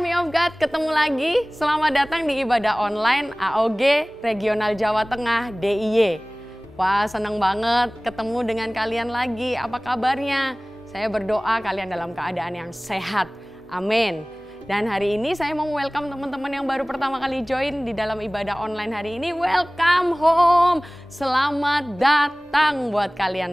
Army of God, ketemu lagi. Selamat datang di ibadah online AOG Regional Jawa Tengah DIY. Wah, senang banget ketemu dengan kalian lagi. Apa kabarnya? Saya berdoa kalian dalam keadaan yang sehat. Amin. Dan hari ini saya mau welcome teman-teman yang baru pertama kali join di dalam ibadah online hari ini. Welcome home. Selamat datang buat kalian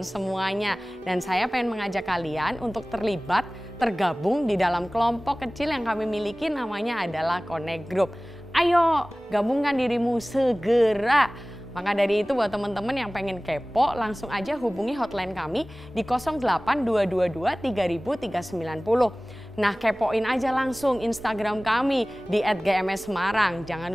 semuanya. Dan saya pengen mengajak kalian untuk terlibat tergabung di dalam kelompok kecil yang kami miliki namanya adalah Connect Group. Ayo gabungkan dirimu segera. Maka dari itu buat teman-teman yang pengen kepo langsung aja hubungi hotline kami di 08222 3390. Nah kepoin aja langsung Instagram kami di @gms Semarang. Jangan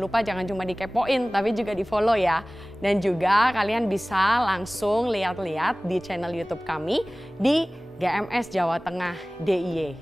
lupa jangan cuma dikepoin tapi juga di follow ya. Dan juga kalian bisa langsung lihat-lihat di channel YouTube kami di GMS Jawa Tengah DIY.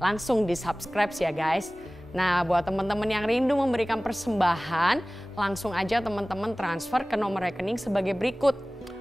Langsung di subscribe ya guys. Nah buat teman-teman yang rindu memberikan persembahan, langsung aja teman-teman transfer ke nomor rekening sebagai berikut.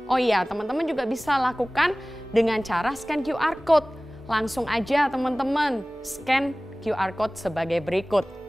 Oh iya teman-teman juga bisa lakukan dengan cara scan QR Code. Langsung aja teman-teman scan QR Code sebagai berikut.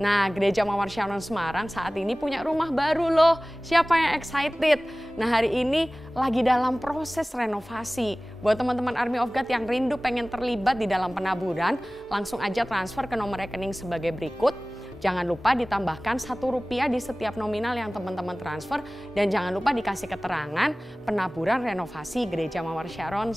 Nah, Gereja Mawar Sharon Semarang saat ini punya rumah baru loh. Siapa yang excited? Nah, hari ini lagi dalam proses renovasi. Buat teman-teman Army of God yang rindu pengen terlibat di dalam penaburan, langsung aja transfer ke nomor rekening sebagai berikut. Jangan lupa ditambahkan satu rupiah di setiap nominal yang teman-teman transfer dan jangan lupa dikasih keterangan penaburan renovasi Gereja Mawar Sharon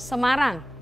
Semarang.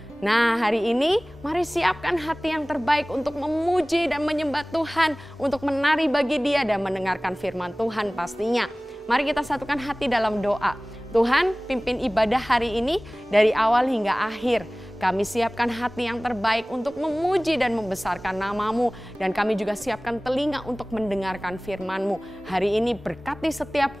Nah hari ini mari siapkan hati yang terbaik untuk memuji dan menyembah Tuhan, untuk menari bagi dia dan mendengarkan firman Tuhan pastinya. Mari kita satukan hati dalam doa. Tuhan pimpin ibadah hari ini dari awal hingga akhir. Kami siapkan hati yang terbaik untuk memuji dan membesarkan namamu. Dan kami juga siapkan telinga untuk mendengarkan firmanmu. Hari ini berkati setiap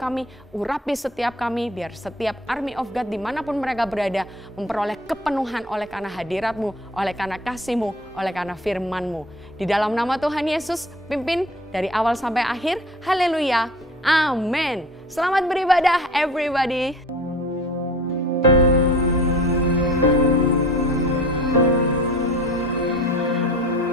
kami, urapi setiap kami, biar setiap army of God di mana pun mereka berada memperoleh kepenuhan oleh karena hadiratmu, oleh karena kasihmu, oleh karena firmanmu. Di dalam nama Tuhan Yesus, pimpin dari awal sampai akhir. Haleluya. Amin. Selamat beribadah everybody.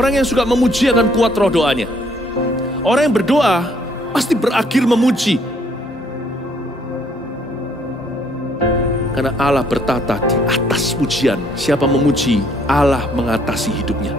Orang yang suka memuji akan kuat roh doanya. Orang yang berdoa pasti berakhir memuji. Karena Allah bertata di atas pujian. Siapa memuji, Allah mengatasi hidupnya.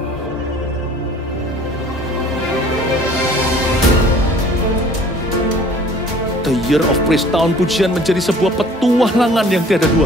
The Year of Praise, tahun pujian menjadi sebuah petualangan yang tiada dua.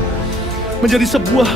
Menjadi sebuah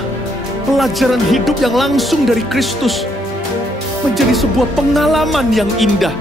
pelajaran hidup yang langsung dari Kristus menjadi sebuah pengalaman yang indah.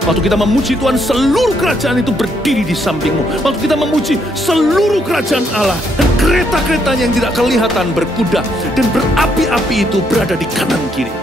Waktu kita memuji Tuhan, seluruh kerajaan itu berdiri di sampingmu. Waktu kita memuji seluruh kerajaan Allah dan kereta-keretanya yang tidak kelihatan berkuda dan berapi-api itu berada di kanan kiri.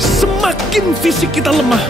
Semakin fisik kita lemah,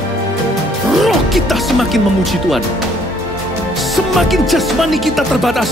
roh kita semakin memuji Tuhan. Semakin jasmani kita terbatas,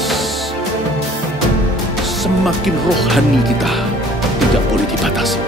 semakin rohani kita tidak boleh dibatasi.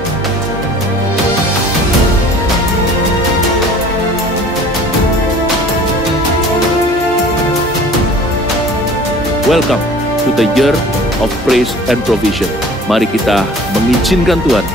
Welcome to the year of praise and provision. Mari kita mengizinkan Tuhan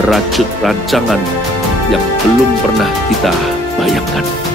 merajut rancangan yang belum pernah kita bayangkan.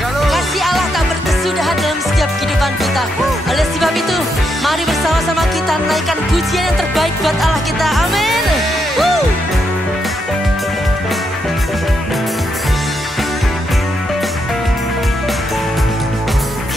Kasih Allah tak berkesudahan dalam setiap kehidupan kita. Oleh sebab itu, mari bersama-sama kita naikkan pujian yang terbaik buat Allah kita. Amin.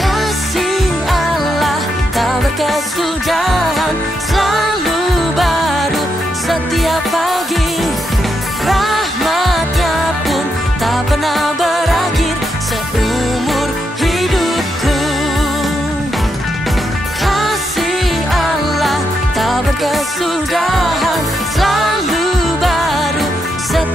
Kasih Allah tak berkesudahan,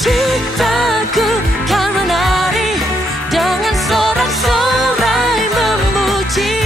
Cintaku kan menari dengan sorak-sorai memuji.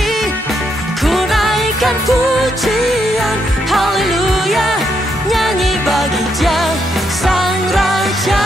Ku naikkan pujian haleluya. Nyanyi bagi dia sang raja.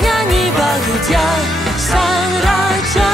Nyanyi bagi dia sang raja.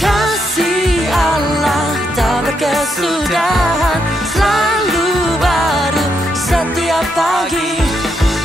Kasih Allah tak berkesudahan menari pagi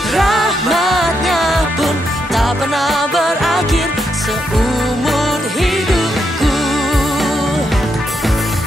Rahmatnya pun tak pernah berakhir Seumur hidupku.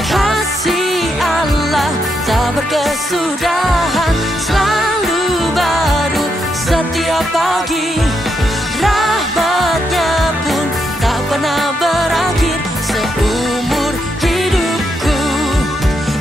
Kasih Allah tak berkesudahan Selalu baru setiap pagi. Rahmatnya pun tak pernah berakhir Seumur hidupku.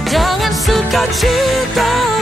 Dengan sukacitaku kan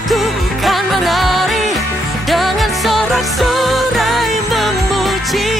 menari Dengan sorak-sorai memuji.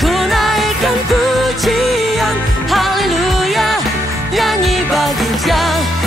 Ku naikkan pujian Haleluya Nyanyi bagi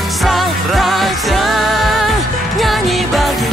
sang raja. Nyanyi bagi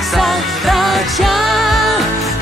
sang raja.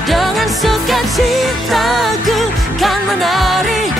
Dengan sukacitaku kan menari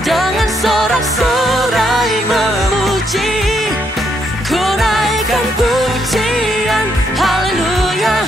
Dengan sorak-sorai memuji. Ku naikkan pujian Haleluya.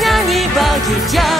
Nyanyi bagi dia.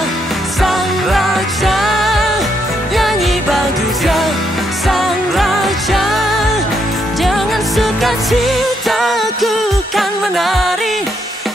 Sang Raja. Nyanyi bagi dia. Sang Raja. Dengan sukacitaku kan menari.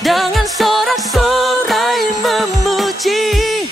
Dengan sorak-sorai memuji.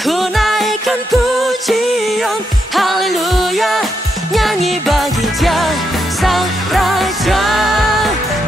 Ku naikkan pujian. Haleluya. Nyanyi bagi dia. Sang Raja.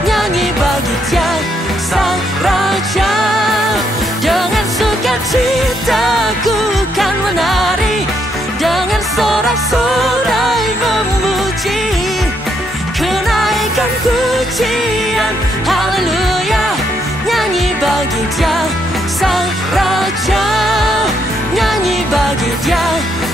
Nyanyi bagi dia Sang Raja Dengan sukacitaku kan menari. Dengan sorak-sorai memuji Kenaikan pujian Haleluya Nyanyi bagi dia Sang Raja. Nyanyi bagi dia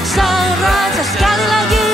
Sang Raja. Sekali lagi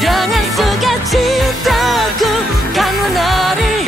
Dengan sukacitaku kan menari.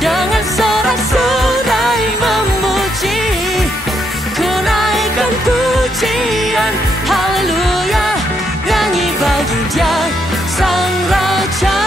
Dengan sorak-sorai Kenaikan pujian Nyanyi bagi dia Sang Raja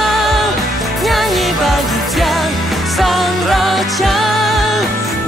Nyanyi bagi dia Sang Raja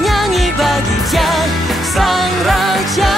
Nyanyi bagi dia Sang Raja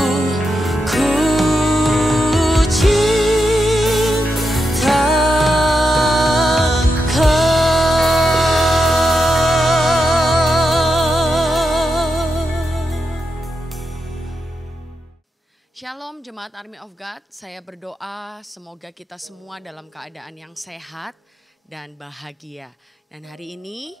God, saya berdoa semoga kita semua dalam keadaan yang sehat dan bahagia. Dan hari ini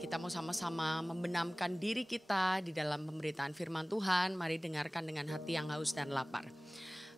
kita mau sama-sama membenamkan diri kita di dalam pemberitaan firman Tuhan. Mari dengarkan dengan hati yang haus dan lapar.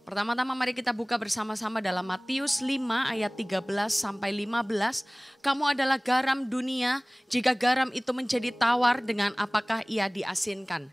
Pertama-tama mari kita buka bersama-sama dalam Matius 5 ayat 13 sampai 15. Kamu adalah garam dunia, jika garam itu menjadi tawar dengan apakah ia diasinkan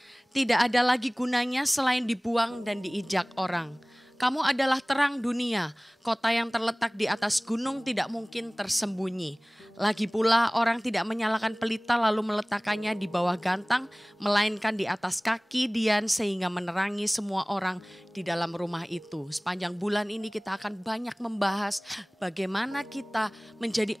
tidak ada lagi gunanya selain dibuang dan diijak orang. Kamu adalah terang dunia, kota yang terletak di atas gunung tidak mungkin tersembunyi. Lagi pula orang tidak menyalakan pelita lalu meletakkannya di bawah gantang, melainkan di atas kaki Dian sehingga menerangi semua orang di dalam rumah itu. Sepanjang bulan ini kita akan banyak membahas bagaimana kita menjadi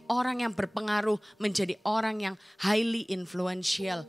orang yang berpengaruh, menjadi orang yang highly influential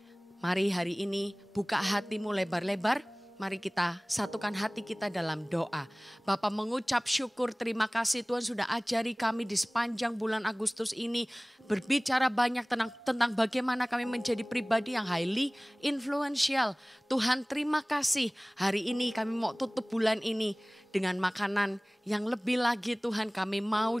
Mari hari ini buka hatimu lebar-lebar. Mari kita satukan hati kita dalam doa. Bapak mengucap syukur terima kasih Tuhan sudah ajari kami di sepanjang bulan Agustus ini berbicara banyak tentang tentang bagaimana kami menjadi pribadi yang highly influential. Tuhan terima kasih hari ini kami mau tutup bulan ini dengan makanan yang lebih lagi Tuhan kami mau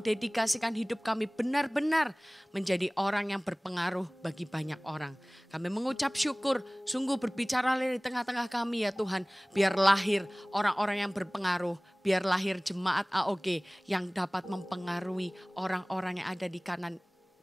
dedikasikan hidup kami benar-benar menjadi orang yang berpengaruh bagi banyak orang. Kami mengucap syukur sungguh berbicara di tengah-tengah kami ya Tuhan. Biar lahir orang-orang yang berpengaruh. Biar lahir jemaat AOG yang dapat mempengaruhi orang-orang yang ada di kanan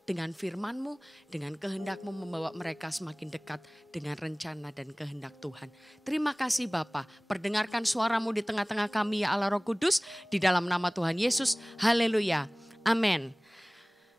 dengan firman-Mu, dengan kehendak-Mu membawa mereka semakin dekat dengan rencana dan kehendak Tuhan. Terima kasih Bapa, perdengarkan suaramu di tengah-tengah kami ya Allah Roh Kudus, di dalam nama Tuhan Yesus. Haleluya. Amin.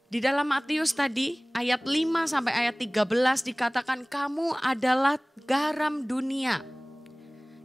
Di dalam Matius tadi ayat 5 sampai ayat 13 dikatakan kamu adalah garam dunia.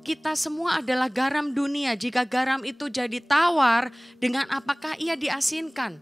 Kita semua adalah garam dunia. Jika garam itu jadi tawar, dengan apakah ia diasinkan?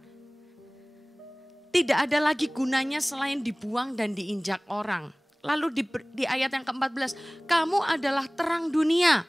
Tidak ada lagi gunanya selain dibuang dan diinjak orang. Lalu di, di ayat yang ke-14, kamu adalah terang dunia.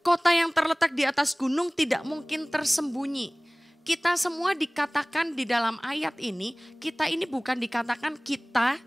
Kota yang terletak di atas gunung tidak mungkin tersembunyi. Kita semua dikatakan di dalam ayat ini, kita ini bukan dikatakan kita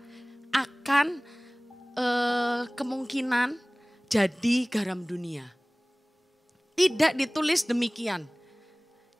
akan eh, kemungkinan jadi garam dunia. Tidak ditulis demikian.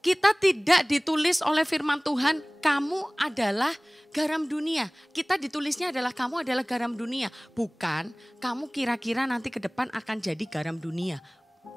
Kita tidak ditulis oleh firman Tuhan, kamu adalah garam dunia. Kita ditulisnya adalah kamu adalah garam dunia. Bukan kamu kira-kira nanti ke depan akan jadi garam dunia.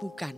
Bukan.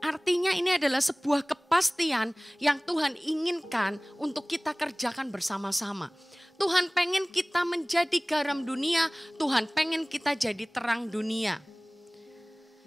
Artinya ini adalah sebuah kepastian yang Tuhan inginkan untuk kita kerjakan bersama-sama. Tuhan pengen kita menjadi garam dunia, Tuhan pengen kita jadi terang dunia.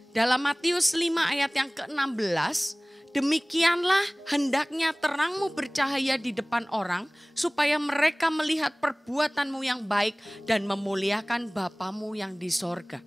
Dalam Matius 5 ayat yang ke-16, Demikianlah hendaknya terangmu bercahaya di depan orang supaya mereka melihat perbuatanmu yang baik dan memuliakan Bapamu yang di sorga.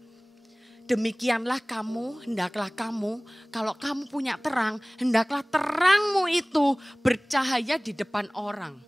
Demikianlah kamu, hendaklah kamu, kalau kamu punya terang, hendaklah terangmu itu bercahaya di depan orang.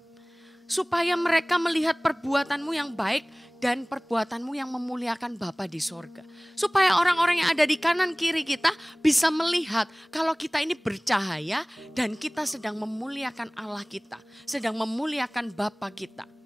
Supaya mereka melihat perbuatanmu yang baik dan perbuatanmu yang memuliakan Bapa di sorga. Supaya orang-orang yang ada di kanan kiri kita bisa melihat kalau kita ini bercahaya dan kita sedang memuliakan Allah kita. Sedang memuliakan Bapa kita.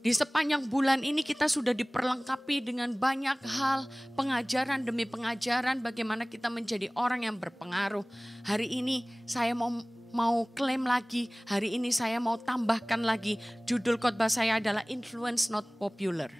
Di sepanjang bulan ini kita sudah diperlengkapi dengan banyak hal pengajaran demi pengajaran bagaimana kita menjadi orang yang berpengaruh. Hari ini saya mau mau klaim lagi, hari ini saya mau tambahkan lagi. Judul khotbah saya adalah Influence Not Popular.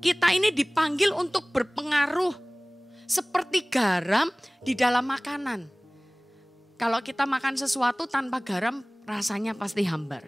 Kita ini dipanggil untuk berpengaruh seperti garam di dalam makanan. Kalau kita makan sesuatu tanpa garam rasanya pasti hambar.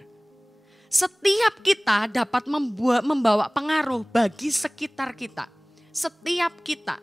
Setiap kita dapat membuat, membawa pengaruh bagi sekitar kita. Setiap kita,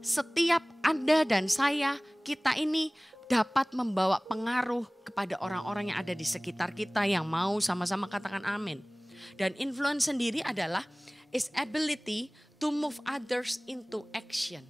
setiap Anda dan saya, kita ini dapat membawa pengaruh kepada orang-orang yang ada di sekitar kita yang mau sama-sama katakan amin. Dan influence sendiri adalah is ability to move others into action.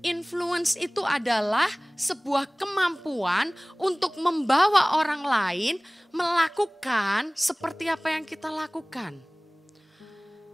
Influence itu adalah sebuah kemampuan untuk membawa orang lain melakukan seperti apa yang kita lakukan.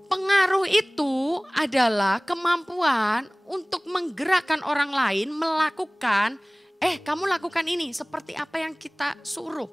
Pengaruh itu adalah kemampuan untuk menggerakkan orang lain melakukan, eh kamu lakukan ini seperti apa yang kita suruh.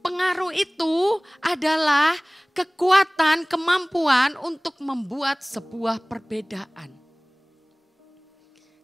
Pengaruh itu adalah kekuatan, kemampuan untuk membuat sebuah perbedaan.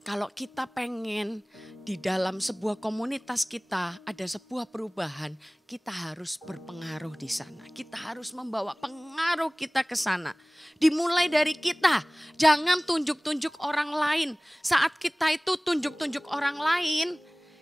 kalau kita pengen di dalam sebuah komunitas kita ada sebuah perubahan, kita harus berpengaruh di sana. Kita harus membawa pengaruh kita ke sana. Dimulai dari kita, jangan tunjuk-tunjuk orang lain. Saat kita itu tunjuk-tunjuk orang lain,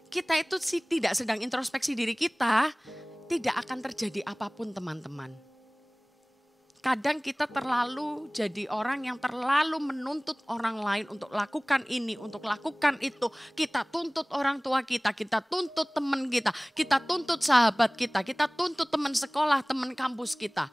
kita itu sih tidak sedang introspeksi diri kita, tidak akan terjadi apa pun teman-teman. Kadang kita terlalu jadi orang yang terlalu menuntut orang lain untuk lakukan ini, untuk lakukan itu. Kita tuntut orang tua kita, kita tuntut teman kita, kita tuntut sahabat kita, kita tuntut teman sekolah, teman kampus kita.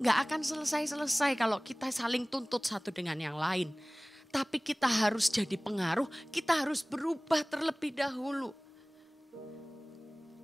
Gak akan selesai-selesai kalau kita saling tuntut satu dengan yang lain. Tapi kita harus jadi pengaruh, kita harus berubah terlebih dahulu.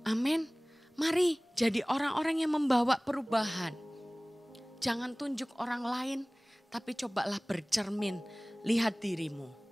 Amin. Mari jadi orang-orang yang membawa perubahan Jangan tunjuk orang lain, tapi cobalah bercermin, lihat dirimu.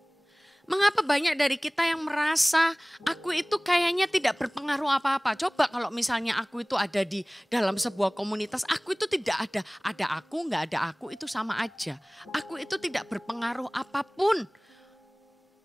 Mengapa banyak dari kita yang merasa aku itu kayaknya tidak berpengaruh apa-apa. Coba kalau misalnya aku itu ada di dalam sebuah komunitas, aku itu tidak ada. Ada aku, nggak ada aku, itu sama aja. Aku itu tidak berpengaruh apa pun.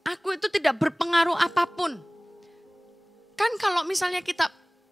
Aku itu tidak berpengaruh apa pun. Kan kalau misalnya kita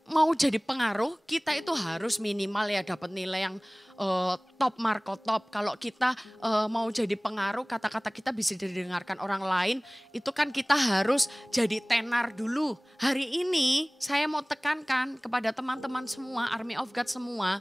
mau jadi pengaruh, kita itu harus minimal ya dapat nilai yang uh, top marko top. Kalau kita uh, mau jadi pengaruh, kata-kata kita bisa didengarkan orang lain, itu kan kita harus jadi tenar dulu. Hari ini saya mau tekankan kepada teman-teman semua, Army of God semua,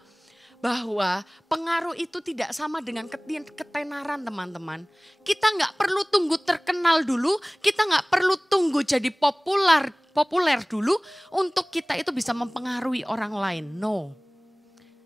bahwa pengaruh itu tidak sama dengan ketenaran teman-teman. Kita nggak perlu tunggu terkenal dulu, kita nggak perlu tunggu jadi populer populer dulu untuk kita itu bisa mempengaruhi orang lain. No.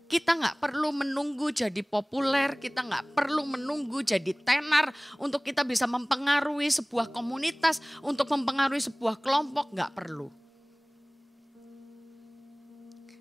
Kita nggak perlu menunggu jadi populer, kita nggak perlu menunggu jadi tenar untuk kita bisa mempengaruhi sebuah komunitas, untuk mempengaruhi sebuah kelompok, nggak perlu.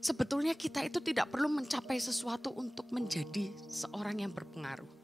Sebetulnya kita itu tidak perlu mencapai sesuatu untuk menjadi seorang yang berpengaruh.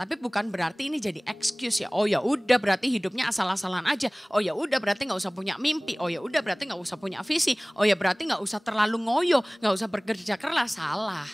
Tapi bukan berarti ini jadi excuse ya. Oh ya udah berarti hidupnya asal-asalan aja. Oh ya udah berarti nggak usah punya mimpi. Oh ya udah berarti nggak usah punya visi. Oh ya berarti nggak usah terlalu ngoyo, nggak usah bekerja keras. Salah.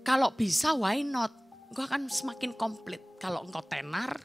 Kalau bisa why not? Gue akan semakin komplit. Kalau engkau tenar,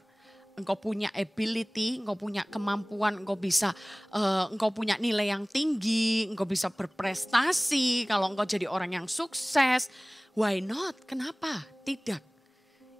engkau punya ability, engkau punya kemampuan, engkau bisa, uh, engkau punya nilai yang tinggi, engkau bisa berprestasi. Kalau engkau jadi orang yang sukses, why not? Kenapa? Tidak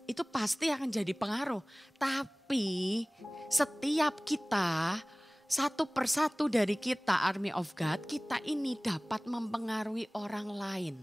itu pasti akan jadi pengaruh. Tapi setiap kita, satu persatu dari kita Army of God, kita ini dapat mempengaruhi orang lain.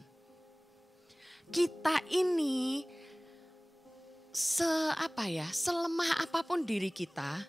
Kita ini se apa ya, selemah apa pun diri kita,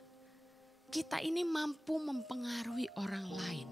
kita ini mampu mempengaruhi orang lain.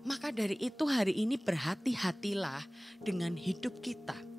Maka dari itu hari ini berhati-hatilah dengan hidup kita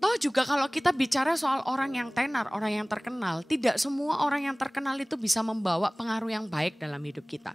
Toh juga kalau kita bicara soal orang yang tenar, orang yang terkenal, tidak semua orang yang terkenal itu bisa membawa pengaruh yang baik dalam hidup kita.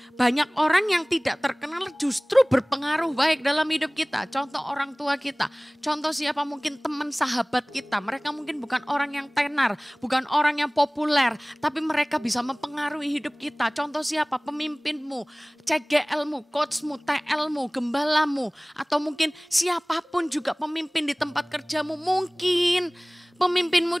Banyak orang yang tidak terkenal justru berpengaruh baik dalam hidup kita. Contoh orang tua kita, contoh siapa mungkin teman sahabat kita. Mereka mungkin bukan orang yang tenar, bukan orang yang populer, tapi mereka bisa mempengaruhi hidup kita. Contoh siapa? Pemimpinmu, CGLmu, coachmu, TLmu, gembalamu, atau mungkin siapa pun juga pemimpin di tempat kerjamu mungkin pemimpinmu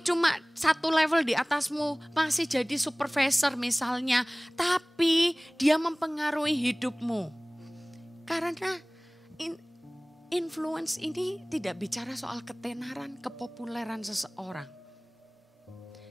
cuma satu level di atasmu, masih jadi supervisor misalnya, tapi dia mempengaruhi hidupmu. Karena in, influence ini tidak bicara soal ketenaran, kepopuleran seseorang.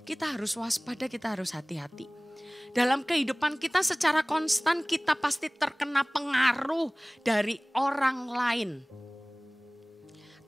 Kita harus waspada, kita harus hati-hati. Dalam kehidupan kita secara konstan kita pasti terkena pengaruh dari orang lain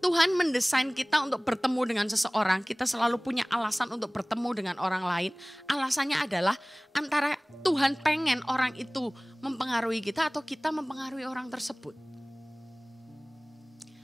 Tuhan mendesain kita untuk bertemu dengan seseorang, kita selalu punya alasan untuk bertemu dengan orang lain. Alasannya adalah antara Tuhan pengen orang itu mempengaruhi kita atau kita mempengaruhi orang tersebut.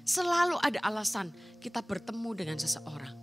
Selalu ada alasan kita bertemu dengan seseorang.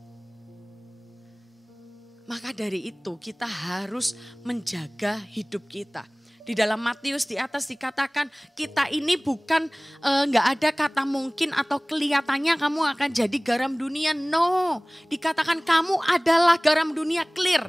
Maka dari itu kita harus menjaga hidup kita di dalam Matius di atas dikatakan kita ini bukan eh, nggak uh, ada kata mungkin atau kelihatannya kamu akan jadi garam dunia. No, dikatakan kamu adalah garam dunia clear.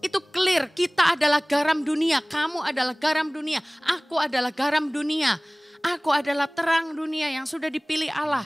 Itu clear, kita adalah garam dunia, kamu adalah garam dunia, aku adalah garam dunia. Aku adalah terang dunia yang sudah dipilih Allah.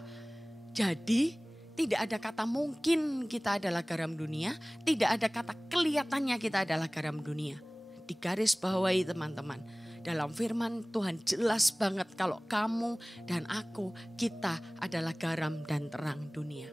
Jadi Tidak ada kata mungkin kita adalah garam dunia, tidak ada kata kelihatannya kita adalah garam dunia. Di garis bawahi teman-teman, dalam firman Tuhan jelas banget kalau kamu dan aku, kita adalah garam dan terang dunia.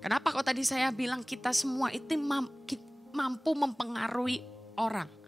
Kenapa kok tadi saya bilang kita semua itu mampu mempengaruhi orang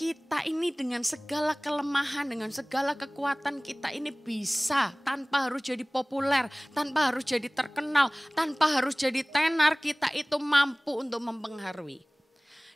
kita ini dengan segala kelemahan, dengan segala kekuatan kita ini bisa tanpa harus jadi populer, tanpa harus jadi terkenal, tanpa harus jadi tenar, kita itu mampu untuk mempengaruhi.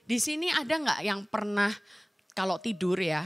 Di sini ada nggak yang pernah kalau tidur ya,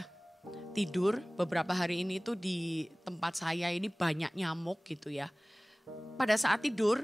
tidur beberapa hari ini tuh di tempat saya ini banyak nyamuk gitu ya. Pada saat tidur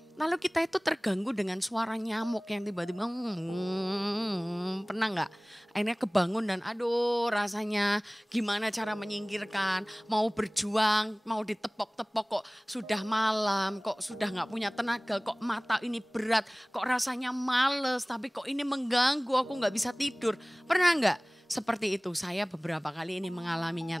Lalu kita itu terganggu dengan suara nyamuk yang tiba-tiba hmm, pernah nggak? Akhirnya kebangun dan aduh rasanya gimana cara menyingkirkan, mau berjuang, mau ditepok-tepok kok sudah malam, kok sudah nggak punya tenaga, kok mata ini berat, kok rasanya males, tapi kok ini mengganggu, aku nggak bisa tidur. Pernah nggak? Seperti itu saya beberapa kali ini mengalaminya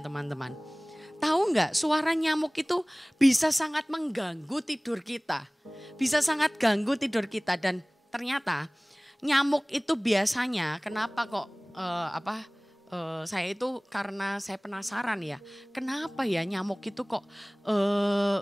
teman-teman. Tahu nggak suara nyamuk itu bisa sangat mengganggu tidur kita. Bisa sangat ganggu tidur kita dan ternyata nyamuk itu biasanya kenapa kok uh, apa uh, saya itu karena saya penasaran ya. Kenapa ya nyamuk itu kok uh,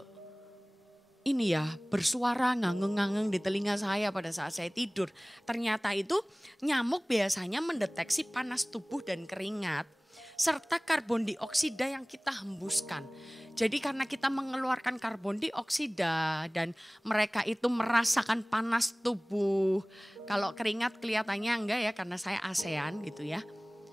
ini ya bersuara ngangeng-ngangeng di telinga saya pada saat saya tidur. Ternyata itu nyamuk biasanya mendeteksi panas tubuh dan keringat serta karbon dioksida yang kita hembuskan. Jadi karena kita mengeluarkan karbon dioksida dan mereka itu merasakan panas tubuh. Kalau keringat kelihatannya enggak ya karena saya ASEAN gitu ya.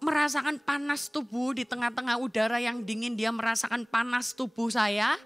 Merasakan panas tubuh di tengah-tengah udara yang dingin dia merasakan panas tubuh saya.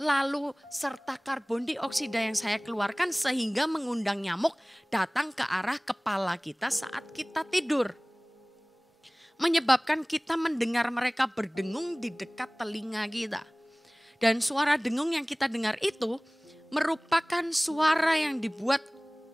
Lalu serta karbon dioksida yang saya keluarkan sehingga mengundang nyamuk datang ke arah kepala kita saat kita tidur menyebabkan kita mendengar mereka berdengung di dekat telinga kita. Dan suara dengung yang kita dengar itu merupakan suara yang dibuat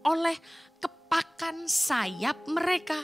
oleh kepakan sayap mereka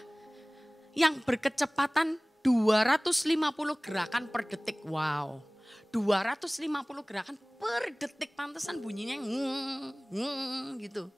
yang berkecepatan 250 gerakan per detik. Wow. 250 gerakan per detik pantesan bunyinya ngeng, ngeng, gitu.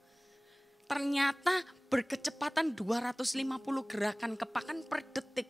Ternyata berkecepatan 250 gerakan kepakan per detik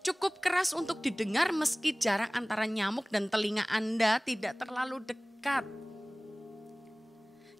cukup keras untuk didengar meski jarak antara nyamuk dan telinga Anda tidak terlalu dekat.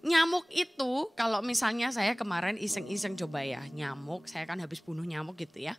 Nyamuk itu kalau misalnya saya kemarin iseng-iseng coba ya nyamuk, saya kan habis bunuh nyamuk gitu ya.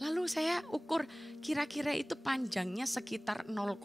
Lalu saya ukur kira-kira itu panjangnya sekitar 0,5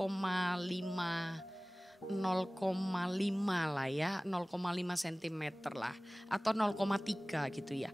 0,5 lah ya, 0,5 cm lah atau 0,3 gitu ya.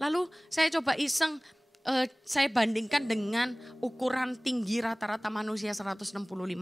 Lalu saya coba iseng uh, saya bandingkan dengan ukuran tinggi rata-rata manusia 165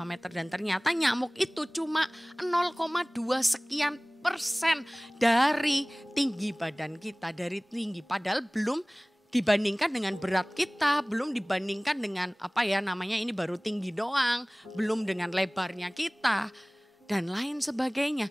meter dan ternyata nyamuk itu cuma 0,2 sekian persen dari tinggi badan kita, dari tinggi padahal belum dibandingkan dengan berat kita, belum dibandingkan dengan apa ya namanya ini baru tinggi doang, belum dengan lebarnya kita dan lain sebagainya.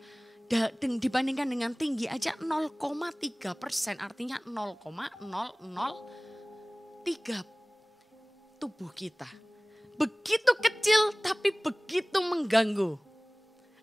dibandingkan dengan tinggi aja 0,3 persen, artinya 0,00 tiga tubuh kita. Begitu kecil tapi begitu mengganggu.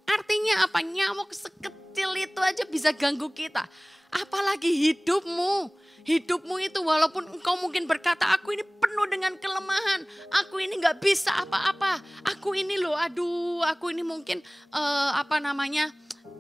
Artinya apa? Nyamuk sekecil itu aja bisa ganggu kita. Apalagi hidupmu. Hidupmu itu walaupun engkau mungkin berkata aku ini penuh dengan kelemahan. Aku ini nggak bisa apa-apa. Aku ini loh aduh aku ini mungkin uh, apa namanya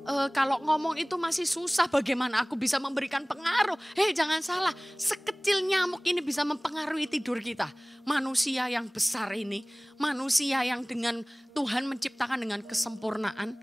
uh, kalau ngomong itu masih susah bagaimana aku bisa memberikan pengaruh. Hei jangan salah, sekecil nyamuk ini bisa mempengaruhi tidur kita. Manusia yang besar ini, manusia yang dengan Tuhan menciptakan dengan kesempurnaan.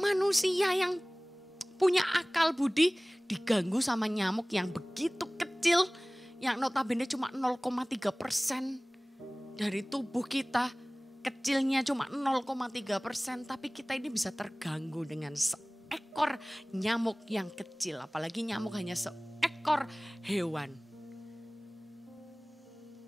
Manusia yang punya akal budi diganggu sama nyamuk yang begitu kecil. Yang notabene cuma 0,3 persen dari tubuh kita kecilnya cuma 0,3 persen, tapi kita ini bisa terganggu dengan seekor nyamuk yang kecil, apalagi nyamuk hanya seekor hewan.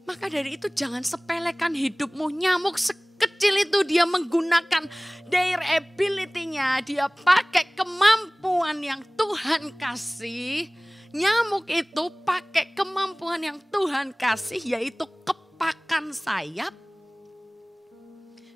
Maka dari itu jangan sepelekan hidupmu. Nyamuk sekecil itu dia menggunakan their ability-nya. Dia pakai kemampuan yang Tuhan kasih. Nyamuk itu pakai kemampuan yang Tuhan kasih yaitu kepakan sayap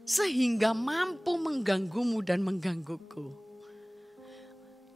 sehingga mampu mengganggumu dan menggangguku.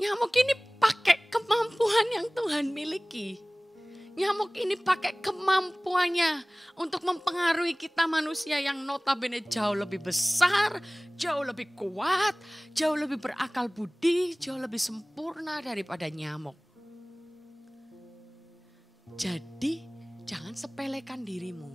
Nyamuk ini pakai kemampuan yang Tuhan miliki. Nyamuk ini pakai kemampuannya untuk mempengaruhi kita manusia yang notabene jauh lebih besar, jauh lebih kuat, jauh lebih berakal budi, jauh lebih sempurna daripada nyamuk. Jadi jangan sepelekan dirimu.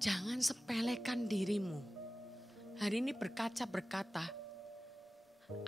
Jangan sepelekan dirimu hari ini berkaca berkata,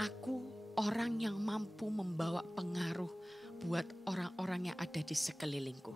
aku orang yang mampu membawa pengaruh buat orang-orang yang ada di sekelilingku.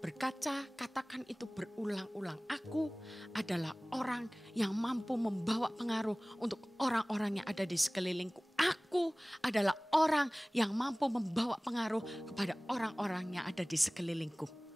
Berkaca, katakan itu berulang-ulang. Aku adalah orang yang mampu membawa pengaruh untuk orang-orang yang ada di sekelilingku. Aku adalah orang yang mampu membawa pengaruh kepada orang-orang yang ada di sekelilingku.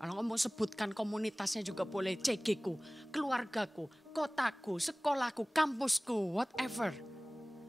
Kalau ngomong sebutkan komunitasnya juga boleh CG ku, keluargaku, kotaku, sekolahku, kampusku, whatever.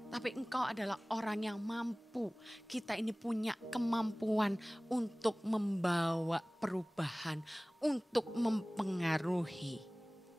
Tapi engkau adalah orang yang mampu. Kita ini punya kemampuan untuk membawa perubahan, untuk mempengaruhi.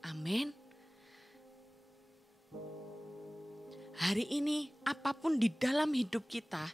Amin. Hari ini apa pun di dalam hidup kita,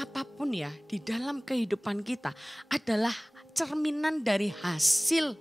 apa pun ya di dalam kehidupan kita adalah cerminan dari hasil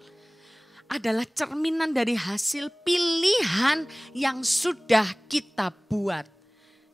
adalah cerminan dari hasil pilihan yang sudah kita buat.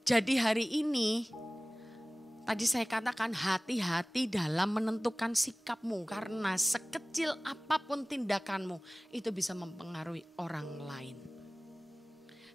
Jadi hari ini tadi saya katakan hati-hati dalam menentukan sikapmu karena sekecil apa pun tindakanmu itu bisa mempengaruhi orang lain.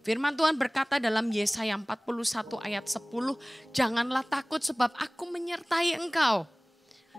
Firman Tuhan berkata dalam Yesaya 41 ayat 10, "Janganlah takut sebab aku menyertai engkau."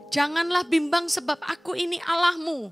Janganlah bimbang sebab aku ini Allahmu.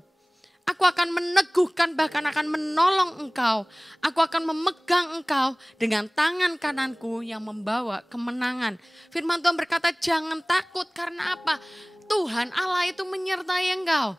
Aku akan meneguhkan bahkan akan menolong engkau. Aku akan memegang engkau dengan tangan kananku yang membawa kemenangan. Firman Tuhan berkata jangan takut karena apa? Tuhan Allah itu menyertai engkau.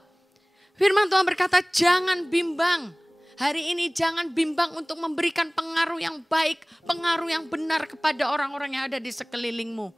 Firman Tuhan berkata jangan bimbang. Hari ini jangan bimbang untuk memberikan pengaruh yang baik, pengaruh yang benar kepada orang-orang yang ada di sekelilingmu.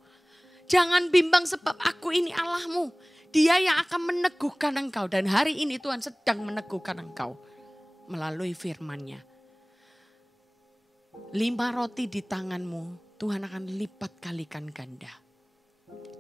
Jangan bimbang sebab aku ini Allahmu. Dia yang akan meneguhkan engkau. Dan hari ini Tuhan sedang meneguhkan engkau melalui firmannya. Lima roti di tanganmu, Tuhan akan lipat kalikan ganda.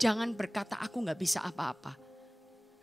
Jangan berkata aku nggak bisa apa-apa.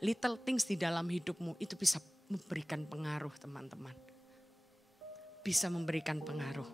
Little things di dalam hidupmu itu bisa memberikan pengaruh teman-teman. Bisa memberikan pengaruh.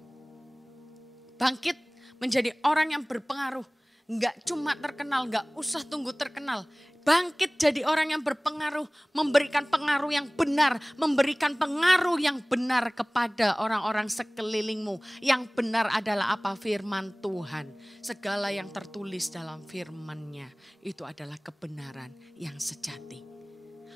Bangkit menjadi orang yang berpengaruh. Nggak cuma terkenal, nggak usah tunggu terkenal bangkit jadi orang yang berpengaruh, memberikan pengaruh yang benar, memberikan pengaruh yang benar kepada orang-orang sekelilingmu. Yang benar adalah apa? Firman Tuhan. Segala yang tertulis dalam firman-Nya itu adalah kebenaran yang sejati.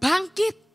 Bangkit.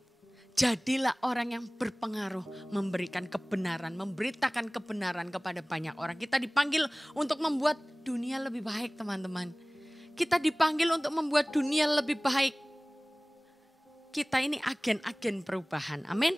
Jadilah orang yang berpengaruh, memberikan kebenaran, memberitakan kebenaran kepada banyak orang. Kita dipanggil untuk membuat dunia lebih baik, teman-teman kita dipanggil untuk membuat dunia lebih baik. Kita ini agen-agen perubahan. Amin.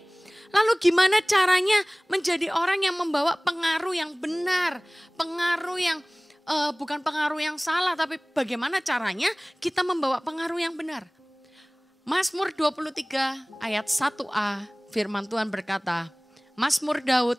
Lalu gimana caranya menjadi orang yang membawa pengaruh yang benar, pengaruh yang uh, bukan pengaruh yang salah, tapi bagaimana caranya kita membawa pengaruh yang benar. Mazmur 23 ayat 1a firman Tuhan berkata, Mazmur Daud,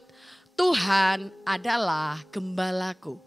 Tuhan adalah gembalaku.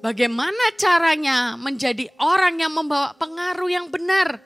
Bagaimana caranya menjadi orang yang membawa pengaruh yang benar,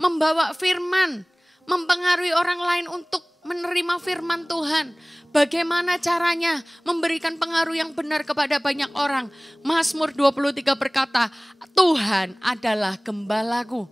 membawa firman, mempengaruhi orang lain untuk menerima firman Tuhan. Bagaimana caranya memberikan pengaruh yang benar kepada banyak orang. Mazmur 23 berkata, Tuhan adalah gembalaku.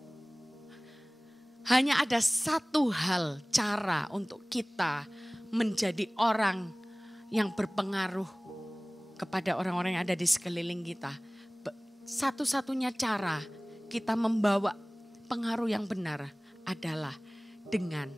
Hanya ada satu hal cara untuk kita menjadi orang yang berpengaruh kepada orang-orang yang ada di sekeliling kita. Satu-satunya cara kita membawa pengaruh yang benar adalah dengan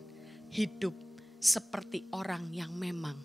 hidup seperti orang yang memang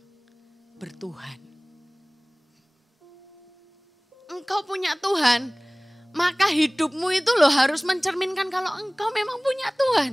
bertuhan. Engkau punya Tuhan, maka hidupmu itu loh harus mencerminkan kalau engkau memang punya Tuhan.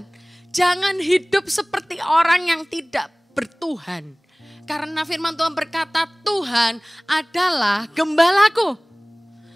Jangan hidup seperti orang yang tidak bertuhan. Karena firman Tuhan berkata Tuhan adalah gembalaku.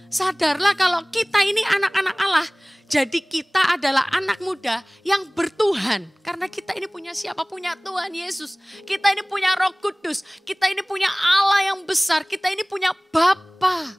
Sadarlah kalau kita ini anak-anak Allah. Jadi kita adalah anak muda yang bertuhan. Karena kita ini punya siapa? Punya Tuhan Yesus. Kita ini punya roh kudus. Kita ini punya Allah yang besar. Kita ini punya Bapa.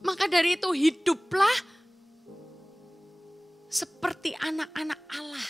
Maka dari itu hiduplah seperti anak-anak Allah.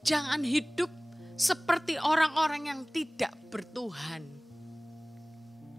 Jangan hidup seperti orang-orang yang tidak bertuhan.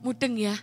Mudeng ya,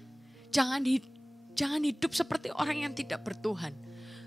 jangan hidup, jangan hidup seperti orang yang tidak bertuhan.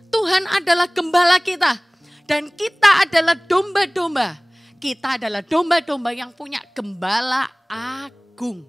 Tuhan adalah gembala kita dan kita adalah domba-domba. Kita adalah domba-domba yang punya gembala agung.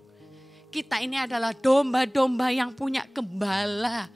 Kita ini adalah domba-domba yang punya gembala.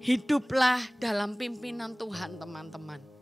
Hiduplah dalam pimpinan Tuhan teman-teman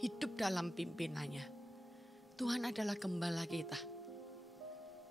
hidup dalam pimpinannya. Tuhan adalah gembala kita.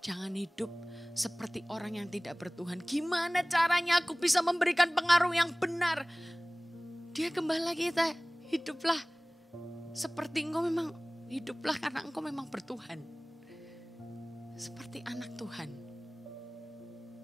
Jangan hidup seperti orang yang tidak bertuhan. Gimana caranya aku bisa memberikan pengaruh yang benar? Dia gembala kita. Hiduplah seperti engkau memang hiduplah karena engkau memang bertuhan. Seperti anak Tuhan.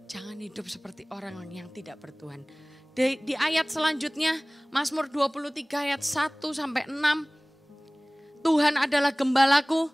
Jangan hidup seperti orang yang tidak bertuhan. Di, di ayat selanjutnya Mazmur 23 ayat 1 sampai 6 Tuhan adalah gembalaku.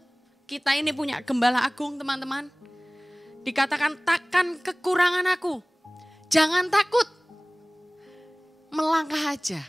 Kita ini punya gembala agung teman-teman. Dikatakan takkan kekurangan aku. Jangan takut. Melangkah aja.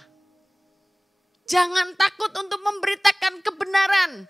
Jangan takut untuk memberitakan kebenaran.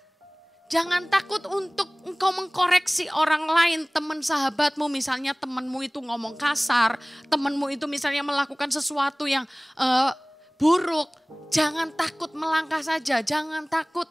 Jangan takut untuk engkau mengkoreksi orang lain, teman sahabatmu misalnya temanmu itu ngomong kasar, temanmu itu misalnya melakukan sesuatu yang uh, buruk. Jangan takut melangkah saja, jangan takut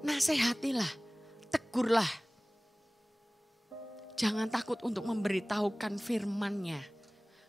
nasihatilah, tegurlah. Jangan takut untuk memberitahukan firmannya.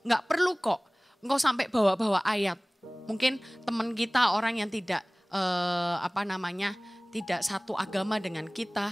Nggak perlu kok, engkau sampai bawa-bawa ayat. Mungkin teman kita orang yang tidak eh, apa namanya tidak satu agama dengan kita.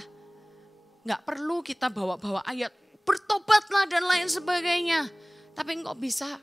Nggak perlu kita bawa-bawa ayat, bertobatlah dan lain sebagainya. Tapi engkau bisa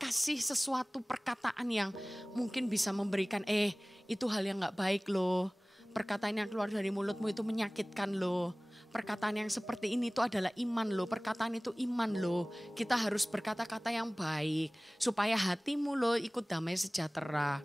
kasih sesuatu perkataan yang mungkin bisa memberikan, eh itu hal yang nggak baik loh Perkataan yang keluar dari mulutmu itu menyakitkan loh. Perkataan yang seperti ini itu adalah iman loh. Perkataan itu iman loh. Kita harus berkata-kata yang baik. Supaya hatimu loh ikut damai sejahtera.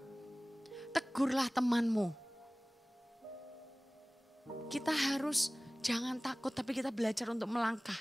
Tegurlah temanmu. Kita harus jangan takut tapi kita belajar untuk melangkah.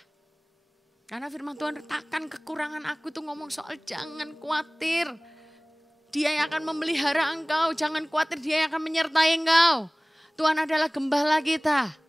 Karena firman Tuhan takkan kekurangan aku itu ngomong soal jangan khawatir. Dia yang akan memelihara engkau, jangan khawatir dia yang akan menyertai engkau. Tuhan adalah gembala kita.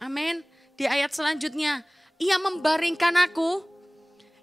Amin. Di ayat selanjutnya, ia membaringkan aku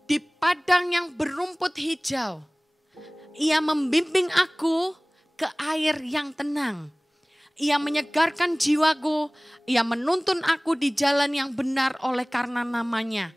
di padang yang berumput hijau. Ia membimbing aku ke air yang tenang. Ia menyegarkan jiwaku, ia menuntun aku di jalan yang benar oleh karena namanya.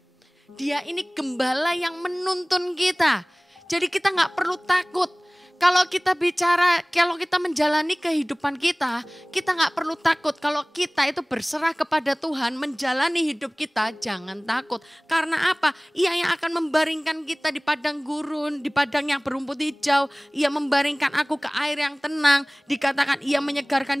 Dia ini gembala yang menuntun kita. Jadi kita nggak perlu takut kalau kita bicara, kalau kita menjalani kehidupan kita, kita nggak perlu takut. Kalau kita itu berserah kepada Tuhan, menjalani hidup kita, jangan takut. Karena apa? Ia yang akan membaringkan kita di padang gurun, di padang yang berumput hijau. Ia membaringkan aku ke air yang tenang. Dikatakan ia menyegarkan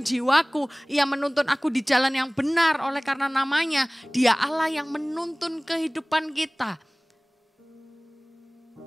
jiwaku. Ia menuntun aku di jalan yang benar oleh karena namanya. Dia Allah yang menuntun kehidupan kita.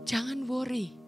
Jangan worry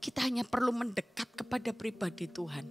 kita hanya perlu mendekat kepada pribadi Tuhan.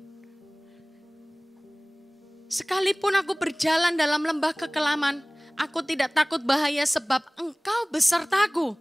Sekalipun aku berjalan dalam lembah kekelaman, aku tidak takut bahaya sebab engkau besertaku.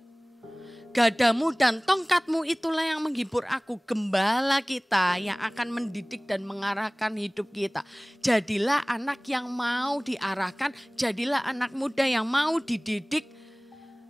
Gadamu dan tongkatmu itulah yang menghibur aku. Gembala kita yang akan mendidik dan mengarahkan hidup kita. Jadilah anak yang mau diarahkan, jadilah anak muda yang mau dididik.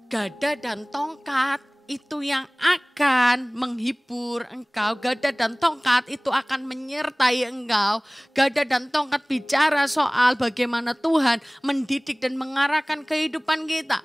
Gada dan tongkat itu yang akan menghibur engkau. Gada dan tongkat itu akan menyertai engkau. Gada dan tongkat bicara soal bagaimana Tuhan mendidik dan mengarahkan kehidupan kita.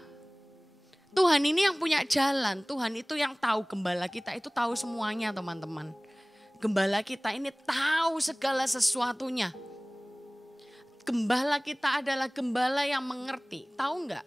Tuhan ini yang punya jalan, Tuhan itu yang tahu gembala kita itu tahu semuanya teman-teman. Gembala kita ini tahu segala sesuatunya. Gembala kita adalah gembala yang mengerti. Tahu nggak?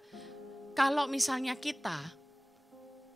Kalau misalnya kita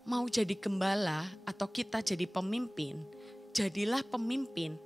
mau jadi gembala atau kita jadi pemimpin, jadilah pemimpin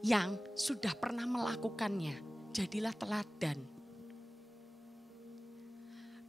yang sudah pernah melakukannya. Jadilah teladan.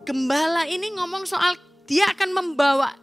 Gembala ini ngomong soal dia akan membawa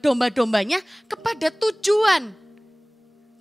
domba-dombanya kepada tujuan.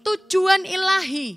Tujuan ilahi.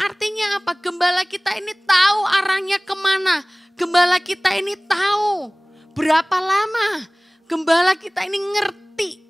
Artinya apa? Gembala kita ini tahu arahnya ke mana. Gembala kita ini tahu berapa lama. Gembala kita ini ngerti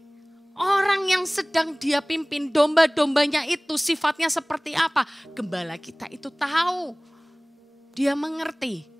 orang yang sedang dia pimpin domba-dombanya itu sifatnya seperti apa. Gembala kita itu tahu. Dia mengerti.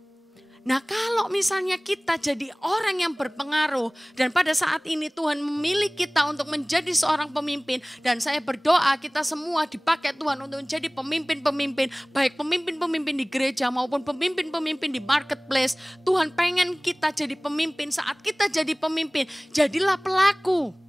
Nah kalau misalnya kita jadi orang yang berpengaruh dan pada saat ini Tuhan memilih kita untuk menjadi seorang pemimpin dan saya berdoa kita semua dipakai Tuhan untuk menjadi pemimpin-pemimpin baik pemimpin-pemimpin di gereja maupun pemimpin-pemimpin di marketplace. Tuhan pengen kita jadi pemimpin saat kita jadi pemimpin jadilah pelaku.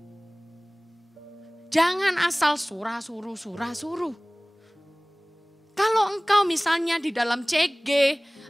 Jangan asal surah suruh surah suruh. Kalau engkau misalnya di dalam CG,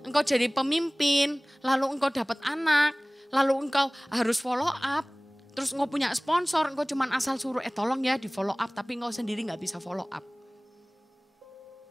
engkau jadi pemimpin, lalu engkau dapat anak, lalu engkau harus follow up, terus engkau punya sponsor, engkau cuma asal suruh, eh tolong ya di follow up, tapi engkau sendiri nggak bisa follow up.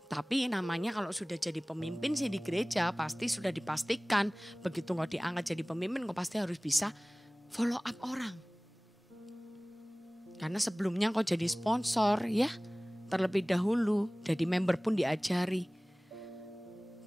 Tapi namanya kalau sudah jadi pemimpin sih di gereja pasti sudah dipastikan begitu engkau diangkat jadi pemimpin engkau pasti harus bisa follow up orang. Karena sebelumnya engkau jadi sponsor ya terlebih dahulu jadi member pun diajari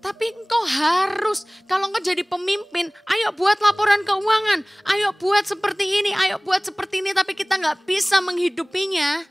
tapi engkau harus, kalau engkau jadi pemimpin, ayo buat laporan keuangan, ayo buat seperti ini, ayo buat seperti ini, tapi kita nggak bisa menghidupinya.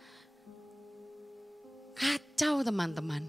Kacau teman-teman.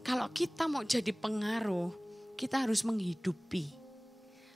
Kalau kita mau jadi pengaruh, kita harus menghidupi.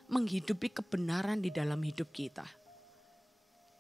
Menghidupi kebenaran di dalam hidup kita.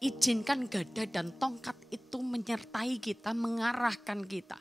Izinkan gada dan tongkat itu menyertai kita, mengarahkan kita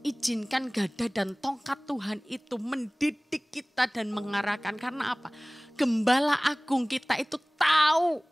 izinkan gada dan tongkat Tuhan itu mendidik kita dan mengarahkan. Karena apa? Gembala agung kita itu tahu.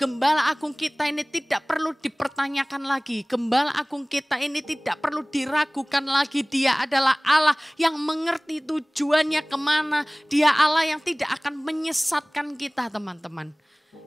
Gembala agung kita ini tidak perlu dipertanyakan lagi. Gembala agung kita ini tidak perlu diragukan lagi. Dia adalah Allah yang mengerti tujuannya ke mana. Dia Allah yang tidak akan menyesatkan kita teman-teman.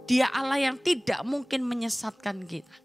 Dia Allah yang tidak mungkin menyesatkan kita.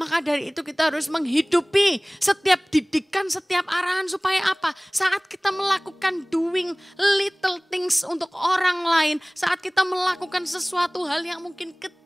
Maka dari itu kita harus menghidupi setiap didikan, setiap arahan supaya apa? Saat kita melakukan doing little things untuk orang lain, saat kita melakukan sesuatu hal yang mungkin kecil,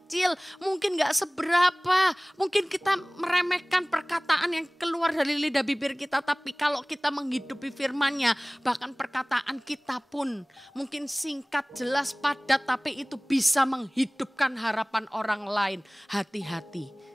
mungkin gak seberapa, mungkin kita meremehkan perkataan yang keluar dari lidah bibir kita, tapi kalau kita menghidupi firmannya, bahkan perkataan kita pun mungkin singkat, jelas, padat, tapi itu bisa menghidupkan harapan orang lain. Hati-hati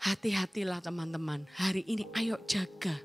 Hati-hatilah teman-teman, hari ini ayo jaga.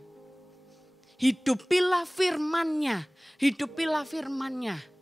Hidupilah firmannya, hidupilah firmannya.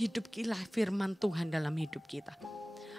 Hidupilah firman Tuhan dalam hidup kita.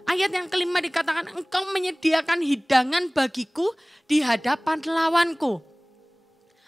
Ayat yang kelima dikatakan, engkau menyediakan hidangan bagiku di hadapan lawanku.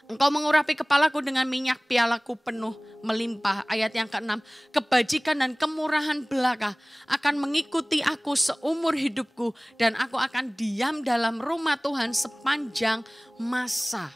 Engkau mengurapi kepalaku dengan minyak pialaku penuh melimpah. Ayat yang keenam, kebajikan dan kemurahan belaka akan mengikuti aku seumur hidupku dan aku akan diam dalam rumah Tuhan sepanjang masa.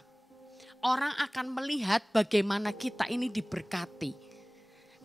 Orang akan melihat bagaimana kita ini diberkati.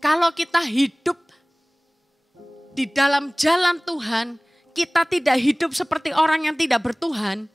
Kalau kita hidup di dalam jalan Tuhan, kita tidak hidup seperti orang yang tidak bertuhan,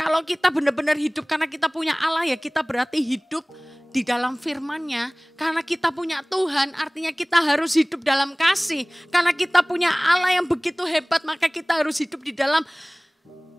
kalau kita benar-benar hidup karena kita punya Allah ya kita berarti hidup di dalam firman-Nya. Karena kita punya Tuhan artinya kita harus hidup dalam kasih. Karena kita punya Allah yang begitu hebat maka kita harus hidup di dalam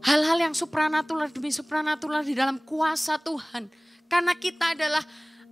hal-hal yang supranatural demi supranatural di dalam kuasa Tuhan. Karena kita adalah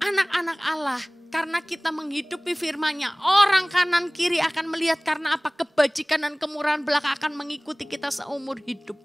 anak-anak Allah. Karena kita menghidupi firman-Nya, orang kanan kiri akan melihat karena apa kebajikan dan kemurahan belaka akan mengikuti kita seumur hidup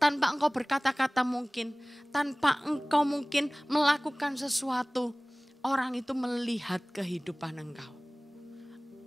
tanpa engkau berkata-kata mungkin, tanpa engkau mungkin melakukan sesuatu, orang itu melihat kehidupan engkau.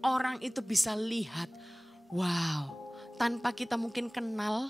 Orang itu bisa lihat, wow, tanpa kita mungkin kenal,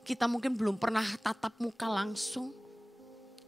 kita mungkin belum pernah tatap muka langsung,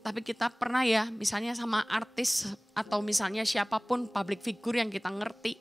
tapi kita pernah ya, misalnya sama artis atau misalnya siapa pun public figure yang kita ngerti,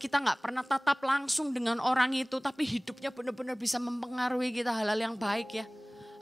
kita nggak pernah tatap langsung dengan orang itu, tapi hidupnya benar-benar bisa mempengaruhi kita hal-hal yang baik ya.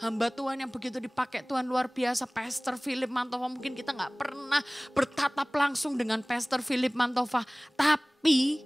Hamba Tuhan yang begitu dipakai Tuhan luar biasa, Pastor Philip Mantova. Mungkin kita nggak pernah bertatap langsung dengan Pastor Philip Mantova. Tapi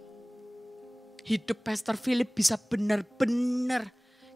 hidup Pastor Philip bisa benar-benar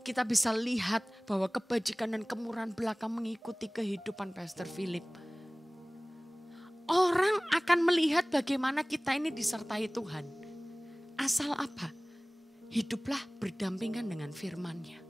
kita bisa lihat bahwa kebajikan dan kemurahan belakang mengikuti kehidupan Pastor Philip. Orang akan melihat bagaimana kita ini disertai Tuhan Asal apa? Hiduplah berdampingan dengan firman-Nya.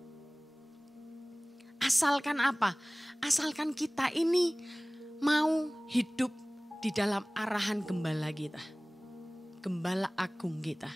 Asalkan apa? Asalkan kita ini mau hidup di dalam arahan gembala kita. Gembala agung kita.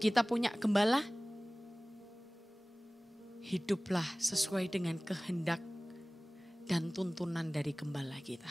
Kita punya gembala, hiduplah sesuai dengan kehendak dan tuntunan dari gembala kita.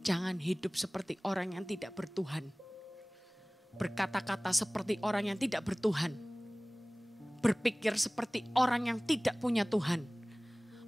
Jangan hidup seperti orang yang tidak bertuhan. Berkata-kata seperti orang yang tidak bertuhan. Berpikir seperti orang yang tidak punya Tuhan.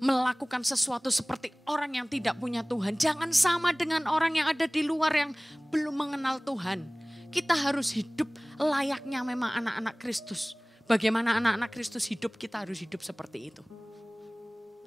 Melakukan sesuatu seperti orang yang tidak punya Tuhan. Jangan sama dengan orang yang ada di luar yang belum mengenal Tuhan. Kita harus hidup layaknya memang anak-anak Kristus. Bagaimana anak-anak Kristus hidup, kita harus hidup seperti itu.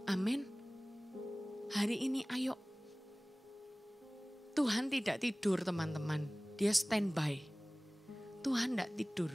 Amin. Hari ini ayo Tuhan tidak tidur teman-teman. Dia standby. Tuhan tidak tidur.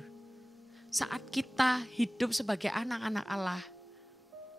Saat kita hidup sebagai anak-anak Allah,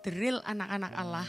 real anak-anak Allah,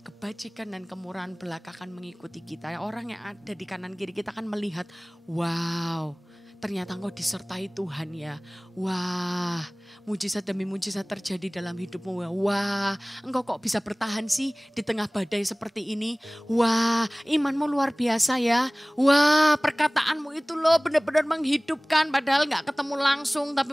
kebajikan dan kemurahan belaka akan mengikuti kita. Orang yang ada di kanan kiri kita akan melihat, wow, ternyata engkau disertai Tuhan ya. Wah, mujizat demi mujizat terjadi dalam hidupmu. Wah, engkau kok bisa bertahan sih di tengah badai seperti ini. Wah, imanmu luar biasa ya. Wah, perkataanmu itu loh benar-benar menghidupkan. Padahal nggak ketemu langsung, tapi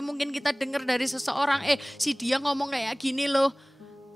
mungkin kita dengar dari seseorang, eh si dia ngomong kayak gini loh.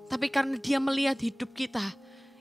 Tapi karena dia melihat hidup kita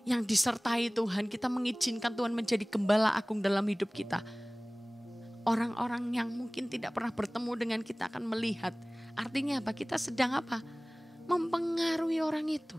yang disertai Tuhan, kita mengizinkan Tuhan menjadi gembala agung dalam hidup kita orang-orang yang mungkin tidak pernah bertemu dengan kita akan melihat. Artinya apa? Kita sedang apa? Mempengaruhi orang itu.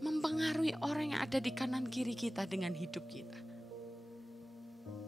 Mempengaruhi orang yang ada di kanan kiri kita dengan hidup kita.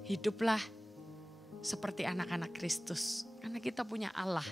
Hiduplah seperti anak-anak Kristus. Karena kita punya Allah.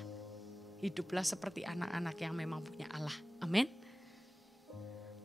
Hiduplah seperti anak-anak yang memang punya Allah. Amin.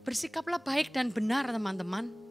Bersikaplah baik dan benar teman-teman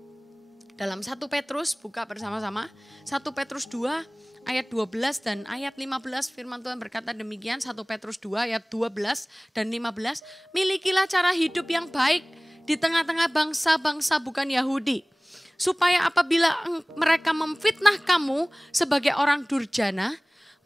dalam 1 Petrus, buka bersama-sama. 1 Petrus 2 ayat 12 dan ayat 15 firman Tuhan berkata demikian. 1 Petrus 2 ayat 12 dan 15. Milikilah cara hidup yang baik di tengah-tengah bangsa-bangsa bukan Yahudi. Supaya apabila mereka memfitnah kamu sebagai orang durjana,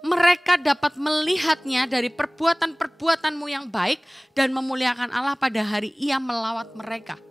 mereka dapat melihatnya dari perbuatan-perbuatanmu yang baik dan memuliakan Allah pada hari ia melawat mereka.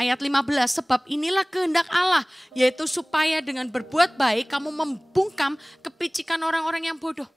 Ayat 15, sebab inilah kehendak Allah, yaitu supaya dengan berbuat baik kamu membungkam kepicikan orang-orang yang bodoh.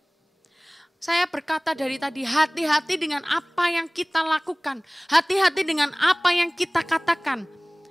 Saya berkata dari tadi, hati-hati dengan apa yang kita lakukan. Hati-hati dengan apa yang kita katakan.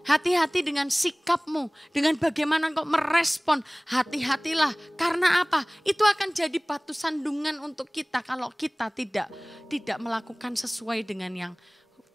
Hati-hati dengan sikapmu, dengan bagaimana kau merespon. Hati-hatilah, karena apa? Itu akan jadi batu sandungan untuk kita kalau kita tidak tidak melakukan sesuai dengan yang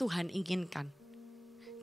Tuhan inginkan.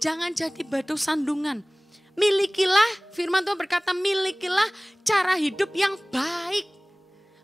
Jangan jadi batu sandungan. Milikilah, firman Tuhan berkata milikilah cara hidup yang baik.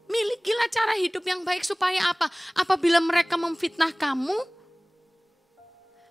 Milikilah cara hidup yang baik supaya apa? Apabila mereka memfitnah kamu,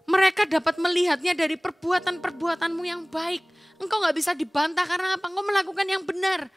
mereka dapat melihatnya dari perbuatan-perbuatanmu yang baik. Engkau gak bisa dibantah karena apa? Engkau melakukan yang benar.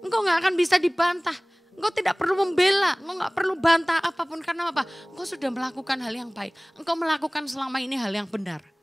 Engkau gak akan bisa dibantah. Engkau tidak perlu membela, engkau gak perlu bantah apa pun karena apa? Engkau sudah melakukan hal yang baik. Engkau melakukan selama ini hal yang benar.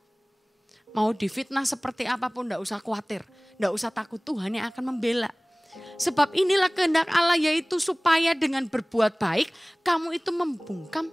Mau difitnah seperti apa pun tidak usah khawatir. Tidak usah takut Tuhan yang akan membela. Sebab inilah kehendak Allah yaitu supaya dengan berbuat baik kamu itu membungkam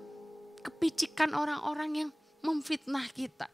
kepicikan orang-orang yang memfitnah kita.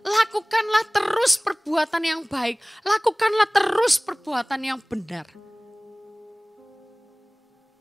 Lakukanlah terus perbuatan yang baik. Lakukanlah terus perbuatan yang benar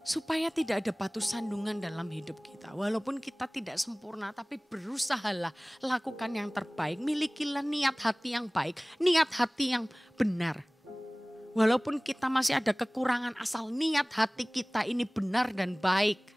supaya tidak ada batu sandungan dalam hidup kita. Walaupun kita tidak sempurna, tapi berusahalah lakukan yang terbaik. Milikilah niat hati yang baik, niat hati yang benar. Walaupun kita masih ada kekurangan, asal niat hati kita ini benar dan baik.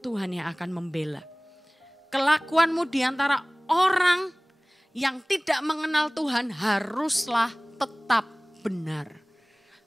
Tuhan yang akan membela. Kelakuanmu di antara orang yang tidak mengenal Tuhan haruslah tetap benar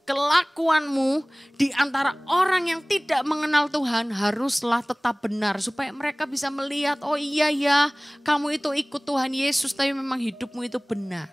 kelakuanmu di antara orang yang tidak mengenal Tuhan haruslah tetap benar supaya mereka bisa melihat oh iya ya kamu itu ikut Tuhan Yesus tapi memang hidupmu itu benar.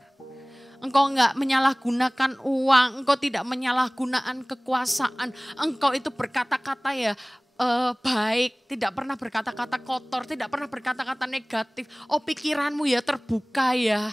Engkau enggak menyalahgunakan uang, engkau tidak menyalahgunakan kekuasaan, engkau itu berkata-kata ya uh, baik, tidak pernah berkata-kata kotor, tidak pernah berkata-kata negatif. Oh pikiranmu ya terbuka ya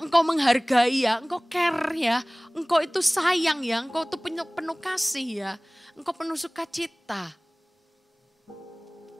engkau menghargai ya, engkau care ya, engkau itu sayang ya, engkau itu penuh, penuh kasih ya, engkau penuh sukacita.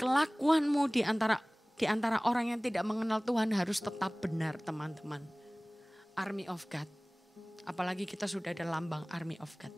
Kelakuanmu di antara di antara orang yang tidak mengenal Tuhan harus tetap benar teman-teman. Army of God. Apalagi kita sudah ada lambang Army of God.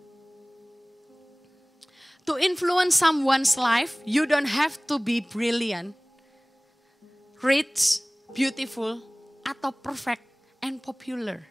To influence someone's life, you don't have to be brilliant, rich, beautiful, atau perfect and popular.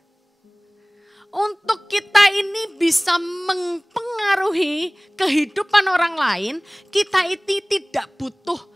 Untuk kita ini bisa mempengaruhi kehidupan orang lain, kita itu tidak butuh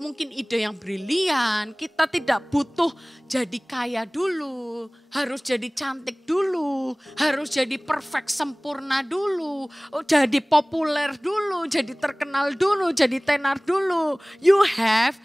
mungkin ide yang brilian, kita tidak butuh jadi kaya dulu, harus jadi cantik dulu, harus jadi perfect sempurna dulu, oh, jadi populer dulu, jadi terkenal dulu, jadi tenar dulu. You have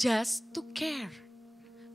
just to care.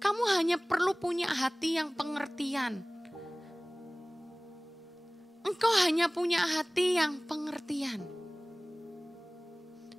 Kamu hanya perlu punya hati yang pengertian. Engkau hanya punya hati yang pengertian.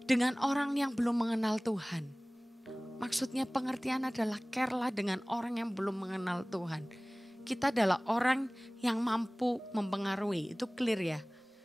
Dengan orang yang belum mengenal Tuhan. Maksudnya pengertian adalah care dengan orang yang belum mengenal Tuhan. Kita adalah orang yang mampu mempengaruhi. Itu clear ya.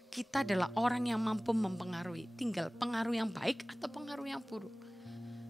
Kita adalah orang yang mampu mempengaruhi. Tinggal pengaruh yang baik atau pengaruh yang buruk.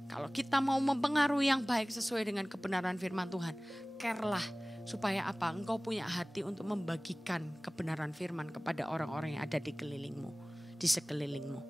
Kalau kita mau mempengaruhi yang baik sesuai dengan kebenaran firman Tuhan, carelah supaya apa? Engkau punya hati untuk membagikan kebenaran firman kepada orang-orang yang ada di kelilingmu, di sekelilingmu.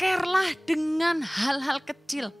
Carelah dengan hal-hal kecil.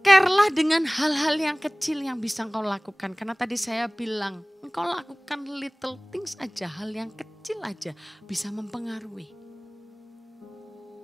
Carelah dengan hal-hal yang kecil yang bisa engkau lakukan. Karena tadi saya bilang, engkau lakukan little things aja, hal yang kecil aja bisa mempengaruhi.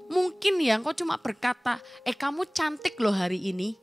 Mungkin ya engkau cuma berkata, eh kamu cantik loh hari ini.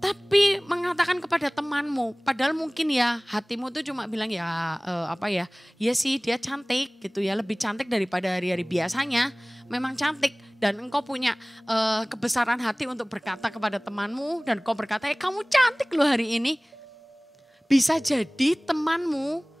Tapi mengatakan kepada temanmu, padahal mungkin ya hatimu tuh cuma bilang ya uh, apa ya, ya sih dia cantik gitu ya, lebih cantik daripada hari-hari biasanya. Memang cantik dan engkau punya uh, kebesaran hati untuk berkata kepada temanmu dan kau berkata, eh kamu cantik loh hari ini. Bisa jadi temanmu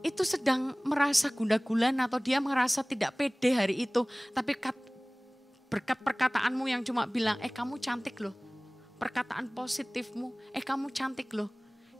itu sedang merasa gunda gulan atau dia merasa tidak pede hari itu. Tapi berkat perkataanmu yang cuma bilang, eh kamu cantik loh. Perkataan positifmu, eh kamu cantik loh.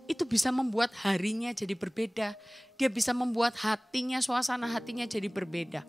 Itu bisa membuat harinya jadi berbeda. Dia bisa membuat hatinya, suasana hatinya jadi berbeda.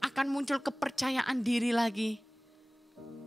Akan muncul kepercayaan diri lagi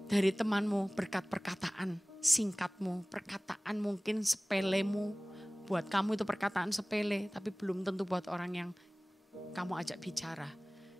dari temanmu berkat perkataan singkatmu, perkataan mungkin sepelemu, Buat kamu itu perkataan sepele, tapi belum tentu buat orang yang kamu ajak bicara.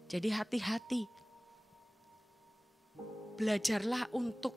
Jadi hati-hati. Belajarlah untuk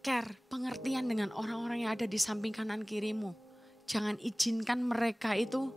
care, pengertian dengan orang-orang yang ada di samping kanan kirimu. Jangan izinkan mereka itu,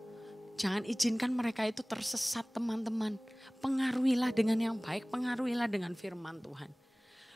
jangan izinkan mereka itu tersesat teman-teman. Pengaruhilah dengan yang baik, pengaruhilah dengan firman Tuhan.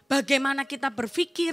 Bagaimana kita berpikir,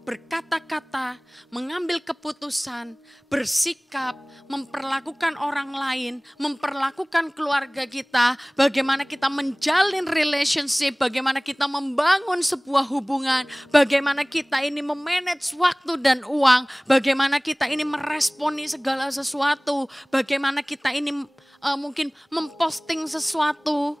berkata-kata, mengambil keputusan, bersikap, memperlakukan orang lain, memperlakukan keluarga kita, bagaimana kita menjalin relationship, bagaimana kita membangun sebuah hubungan, bagaimana kita ini memanage waktu dan uang, bagaimana kita ini meresponi segala sesuatu, bagaimana kita ini uh, mungkin memposting sesuatu,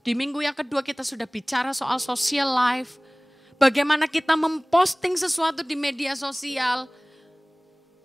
di minggu yang kedua kita sudah bicara soal social life. Bagaimana kita memposting sesuatu di media sosial.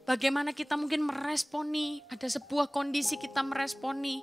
Bagaimana kita mungkin meresponi, ada sebuah kondisi kita meresponi.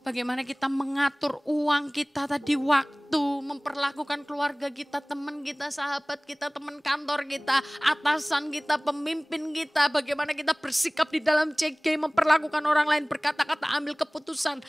Bagaimana kita mengatur uang kita tadi waktu, memperlakukan keluarga kita, teman kita, sahabat kita, teman kantor kita, atasan kita, pemimpin kita. Bagaimana kita bersikap di dalam CG, memperlakukan orang lain, berkata-kata, ambil keputusan.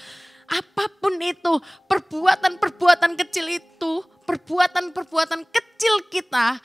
Apa pun itu, perbuatan-perbuatan kecil itu, perbuatan-perbuatan kecil kita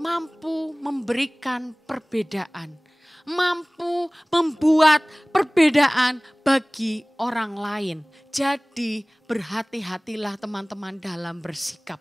mampu memberikan perbedaan. Mampu membuat perbedaan bagi orang lain. Jadi berhati-hatilah teman-teman dalam bersikap.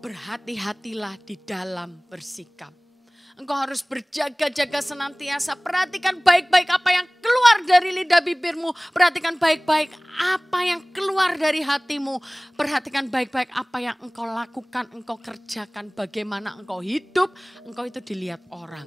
Berhati-hatilah di dalam bersikap. Engkau harus berjaga-jaga senantiasa. Perhatikan baik-baik apa yang keluar dari lidah bibirmu. Perhatikan baik-baik apa yang keluar dari hatimu. Perhatikan baik-baik apa yang engkau lakukan, engkau kerjakan. Bagaimana engkau hidup, engkau itu dilihat orang.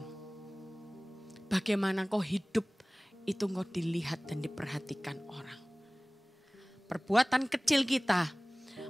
Bagaimana engkau hidup, itu engkau dilihat dan diperhatikan orang. Perbuatan kecil kita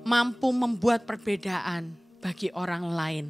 mampu membuat perbedaan bagi orang lain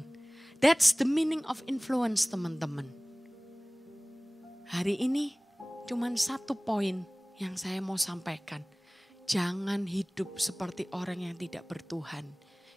That's the meaning of influence teman-teman. Hari ini cuman satu poin yang saya mau sampaikan. Jangan hidup seperti orang yang tidak bertuhan.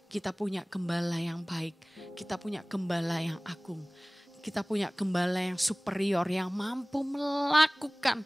Kita punya gembala yang baik, kita punya gembala yang agung, kita punya gembala yang superior yang mampu melakukan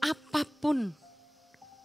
apa pun.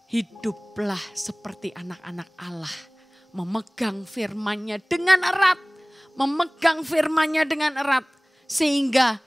Hiduplah seperti anak-anak Allah, memegang firman-Nya dengan erat, memegang firman-Nya dengan erat sehingga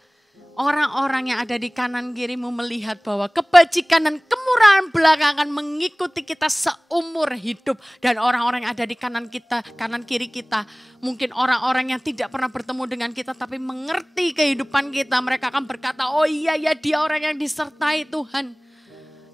orang-orang yang ada di kanan kirimu melihat bahwa kebajikan dan kemurahan belakangan mengikuti kita seumur hidup. Dan orang-orang yang ada di kanan kita, kanan kiri kita, mungkin orang-orang yang tidak pernah bertemu dengan kita tapi mengerti kehidupan kita. Mereka akan berkata, oh iya ya dia orang yang disertai Tuhan.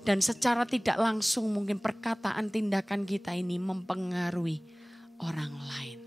Dan secara tidak langsung mungkin perkataan tindakan kita ini mempengaruhi orang lain.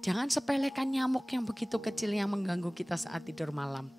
Jangan sepelekan nyamuk yang begitu kecil yang mengganggu kita saat tidur malam.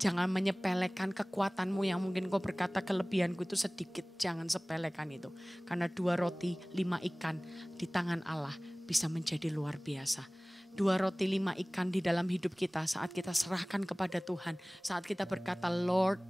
Jangan menyepelekan kekuatanmu yang mungkin kau berkata kelebihanku itu sedikit. Jangan sepelekan itu. Karena dua roti, lima ikan di tangan Allah bisa menjadi luar biasa. Dua roti, lima ikan di dalam hidup kita saat kita serahkan kepada Tuhan. Saat kita berkata, Lord,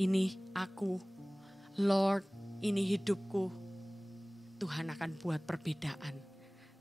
ini aku. Lord, ini hidupku. Tuhan akan buat perbedaan.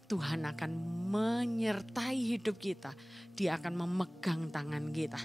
Tuhan akan menyertai hidup kita. Dia akan memegang tangan kita.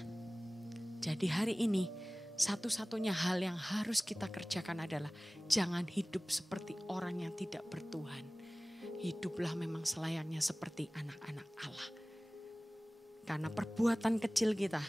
Jadi hari ini satu-satunya hal yang harus kita kerjakan adalah jangan hidup seperti orang yang tidak bertuhan. Hiduplah memang selayaknya seperti anak-anak Allah. Karena perbuatan kecil kita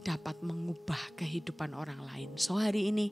dapat mengubah kehidupan orang lain. So hari ini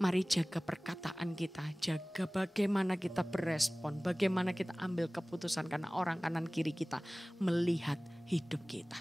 mari jaga perkataan kita, jaga bagaimana kita berespon, bagaimana kita ambil keputusan karena orang kanan kiri kita melihat hidup kita.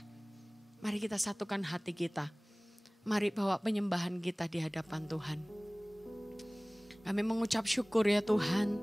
Mari kita satukan hati kita Mari bawa penyembahan kita di hadapan Tuhan. Kami mengucap syukur ya Tuhan.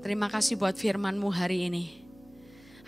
Terima kasih buat firman-Mu hari ini.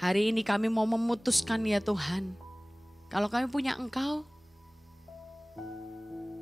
Hari ini kami mau memutuskan ya Tuhan. Kalau kami punya Engkau,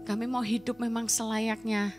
kami mau hidup memang selayaknya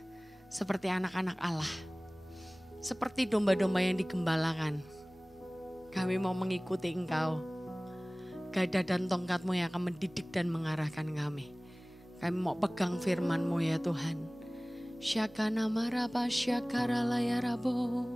seperti anak-anak Allah. Seperti domba-domba yang digembalakan. Kami mau mengikuti Engkau. Gada dan tongkatmu yang akan mendidik dan mengarahkan kami. Kami mau pegang firman-Mu ya Tuhan. Syakana maraba syakara layarabo.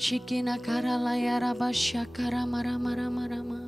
Shikina kara layaraba syakara marama marama.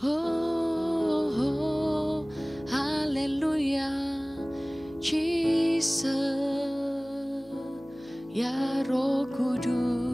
Oh, oh, haleluya. Jesus. Ya roh kudus.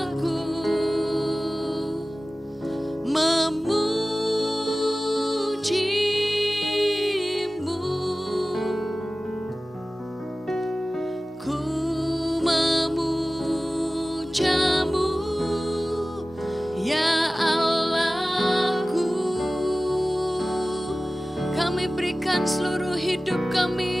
Seluruh hidup kami.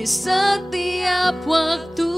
Di setiap waktu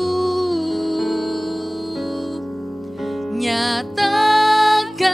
nyatakan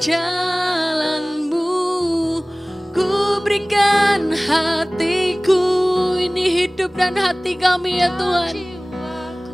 jalanmu ku berikan hatiku ini hidup dan hati kami ya Tuhan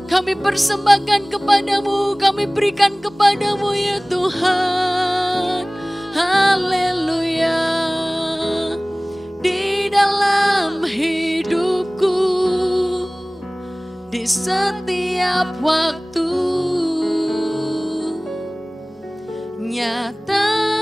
kami persembahkan kepadamu, kami berikan kepadamu ya Tuhan. Haleluya. Setiap waktu, nyatakan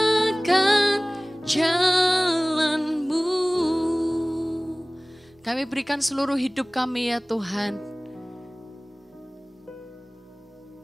jalanmu. Kami berikan seluruh hidup kami ya Tuhan.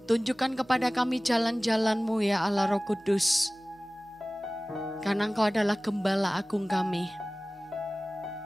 Tunjukkan kepada kami jalan-jalanmu ya Allah Roh Kudus. Karena Engkau adalah gembala agung kami.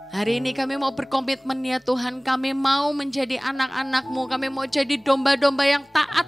Hari ini kami mau berkomitmen ya Tuhan, kami mau menjadi anak-anakmu, kami mau jadi domba-domba yang taat.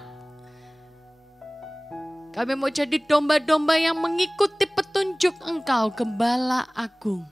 Kami mau jadi domba-domba yang mengikuti petunjuk Engkau, gembala agung.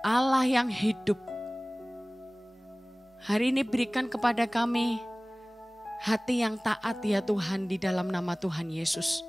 Allah yang hidup. Hari ini berikan kepada kami hati yang taat ya Tuhan di dalam nama Tuhan Yesus.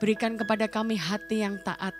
Berikan kepada kami hati yang taat.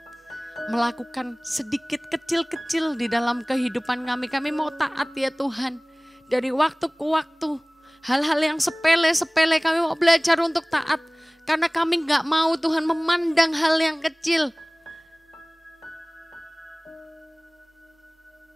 Melakukan sedikit kecil-kecil di dalam kehidupan kami. Kami mau taat ya Tuhan. Dari waktu ke waktu. Hal-hal yang sepele-sepele kami mau belajar untuk taat. Karena kami nggak mau Tuhan memandang hal yang kecil.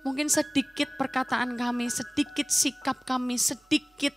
Mungkin sedikit perkataan kami, sedikit sikap kami, sedikit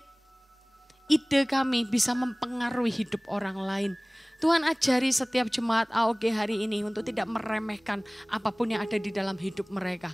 ide kami bisa mempengaruhi hidup orang lain. Tuhan ajari setiap jemaat AOG hari ini untuk tidak meremehkan apa pun yang ada di dalam hidup mereka.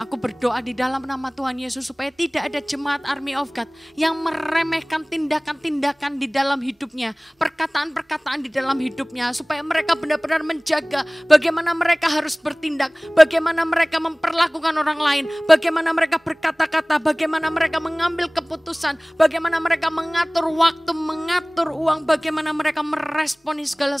Aku berdoa di dalam nama Tuhan Yesus supaya tidak ada jemaat Army of God yang meremehkan tindakan-tindakan di dalam hidupnya, perkataan-perkataan di dalam hidupnya, supaya mereka benar-benar menjaga bagaimana mereka harus bertindak, bagaimana mereka memperlakukan orang lain, bagaimana mereka berkata-kata, bagaimana mereka mengambil keputusan, bagaimana mereka mengatur waktu, mengatur uang, bagaimana mereka meresponi segala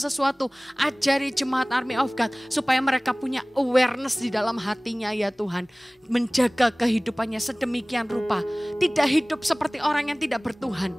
sesuatu. Ajari jemaat Army of God supaya mereka punya awareness di dalam hatinya ya Tuhan menjaga kehidupannya sedemikian rupa. Tidak hidup seperti orang yang tidak bertuhan,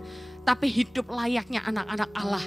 tapi hidup layaknya anak-anak Allah.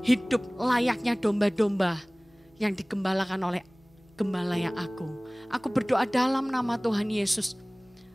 Hidup layaknya domba-domba yang digembalakan oleh gembala yang agung. Aku berdoa dalam nama Tuhan Yesus.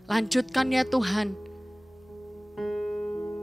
Lanjutkan ya Tuhan.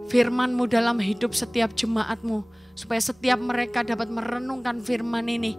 Firmanmu dalam hidup setiap jemaatmu. Supaya setiap mereka dapat merenungkan firman ini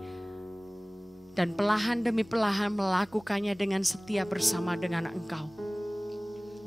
dan pelahan demi pelahan melakukannya dengan setia bersama dengan Engkau.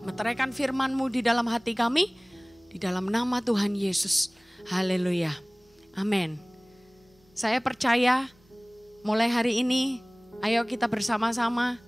Meteraikan firman-Mu di dalam hati kami, di dalam nama Tuhan Yesus. Haleluya. Amin. Saya percaya mulai hari ini, ayo kita bersama-sama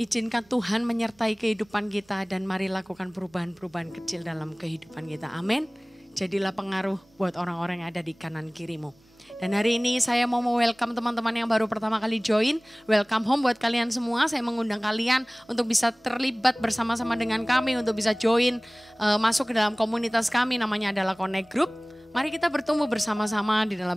izinkan Tuhan menyertai kehidupan kita dan mari lakukan perubahan-perubahan kecil dalam kehidupan kita. Amin. Jadilah pengaruh buat orang-orang yang ada di kanan kirimu. Dan hari ini saya mau welcome teman-teman yang baru pertama kali join. Welcome home buat kalian semua. Saya mengundang kalian untuk bisa terlibat bersama-sama dengan kami untuk bisa join uh, masuk ke dalam komunitas kami namanya adalah Connect Group. Mari kita bertumbuh bersama-sama di dalam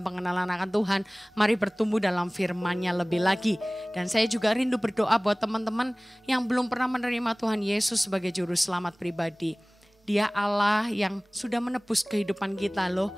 pengenalan akan Tuhan. Mari bertumbuh dalam firman-Nya lebih lagi. Dan saya juga rindu berdoa buat teman-teman yang belum pernah menerima Tuhan Yesus sebagai juru selamat pribadi. Dia Allah yang sudah menebus kehidupan kita loh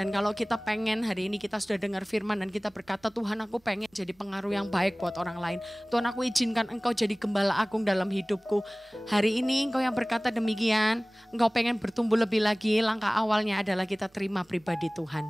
Dan kalau kita pengen hari ini kita sudah dengar firman dan kita berkata Tuhan aku pengen jadi pengaruh yang baik buat orang lain. Tuhan aku izinkan engkau jadi gembala agung dalam hidupku. Hari ini engkau yang berkata demikian, engkau pengen bertumbuh lebih lagi, langkah awalnya adalah kita terima pribadi Tuhan.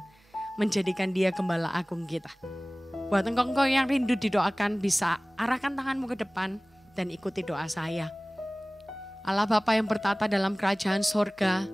Menjadikan dia gembala agung kita. Buat engkau-engkau yang rindu didoakan bisa arahkan tanganmu ke depan dan ikuti doa saya. Allah Bapa yang bertata dalam kerajaan sorga,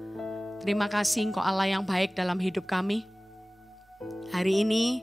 terima kasih engkau Allah yang baik dalam hidup kami. Hari ini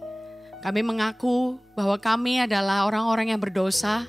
kami mengaku bahwa kami adalah orang-orang yang berdosa.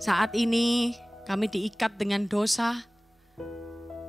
Saat ini kami diikat dengan dosa.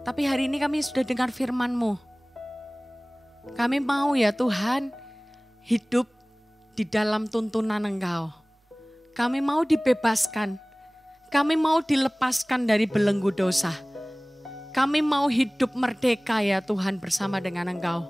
Tapi hari ini kami sudah dengar firman-Mu. Kami mau ya Tuhan hidup di dalam tuntunan Engkau. Kami mau dibebaskan kami mau dilepaskan dari belenggu dosa. Kami mau hidup merdeka ya Tuhan bersama dengan Engkau.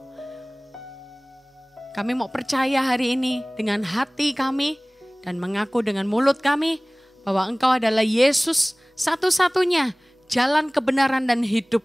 Kami mau percaya hari ini dengan hati kami dan mengaku dengan mulut kami bahwa Engkau adalah Yesus satu-satunya jalan kebenaran dan hidup.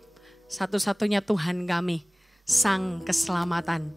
Satu-satunya Tuhan kami, Sang Keselamatan.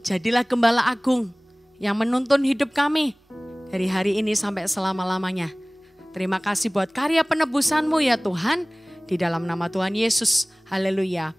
Jadilah gembala agung yang menuntun hidup kami dari hari ini sampai selama-lamanya. Terima kasih buat karya penebusanmu ya Tuhan. Di dalam nama Tuhan Yesus. Haleluya.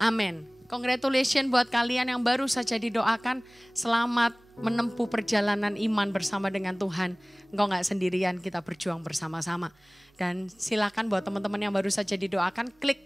Amin. Congratulations buat kalian yang baru saja didoakan. Selamat menempuh perjalanan iman bersama dengan Tuhan. Engkau nggak sendirian, kita berjuang bersama-sama. Dan silakan buat teman-teman yang baru saja didoakan, klik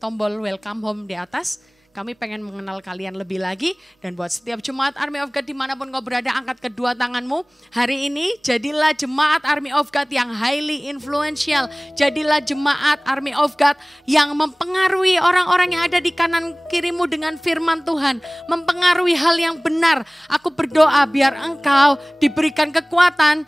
tombol welcome home di atas kami pengen mengenal kalian lebih lagi. Dan buat setiap jemaat Army of God di mana pun kau berada, angkat kedua tanganmu. Hari ini jadilah jemaat Army of God yang highly influential. Jadilah jemaat Army of God yang mempengaruhi orang-orang yang ada di kanan kirimu dengan firman Tuhan. Mempengaruhi hal yang benar. Aku berdoa biar engkau diberikan kekuatan,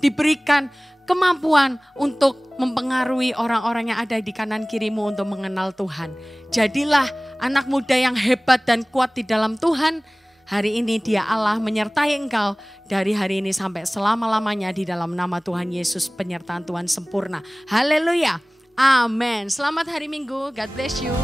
diberikan kemampuan untuk mempengaruhi orang-orang yang ada di kanan kirimu untuk mengenal Tuhan. Jadilah anak muda yang hebat dan kuat di dalam Tuhan. Hari ini dia Allah menyertai engkau dari hari ini sampai selama-lamanya di dalam nama Tuhan Yesus penyertaan Tuhan sempurna. Haleluya. Amin. Selamat hari Minggu. God bless you.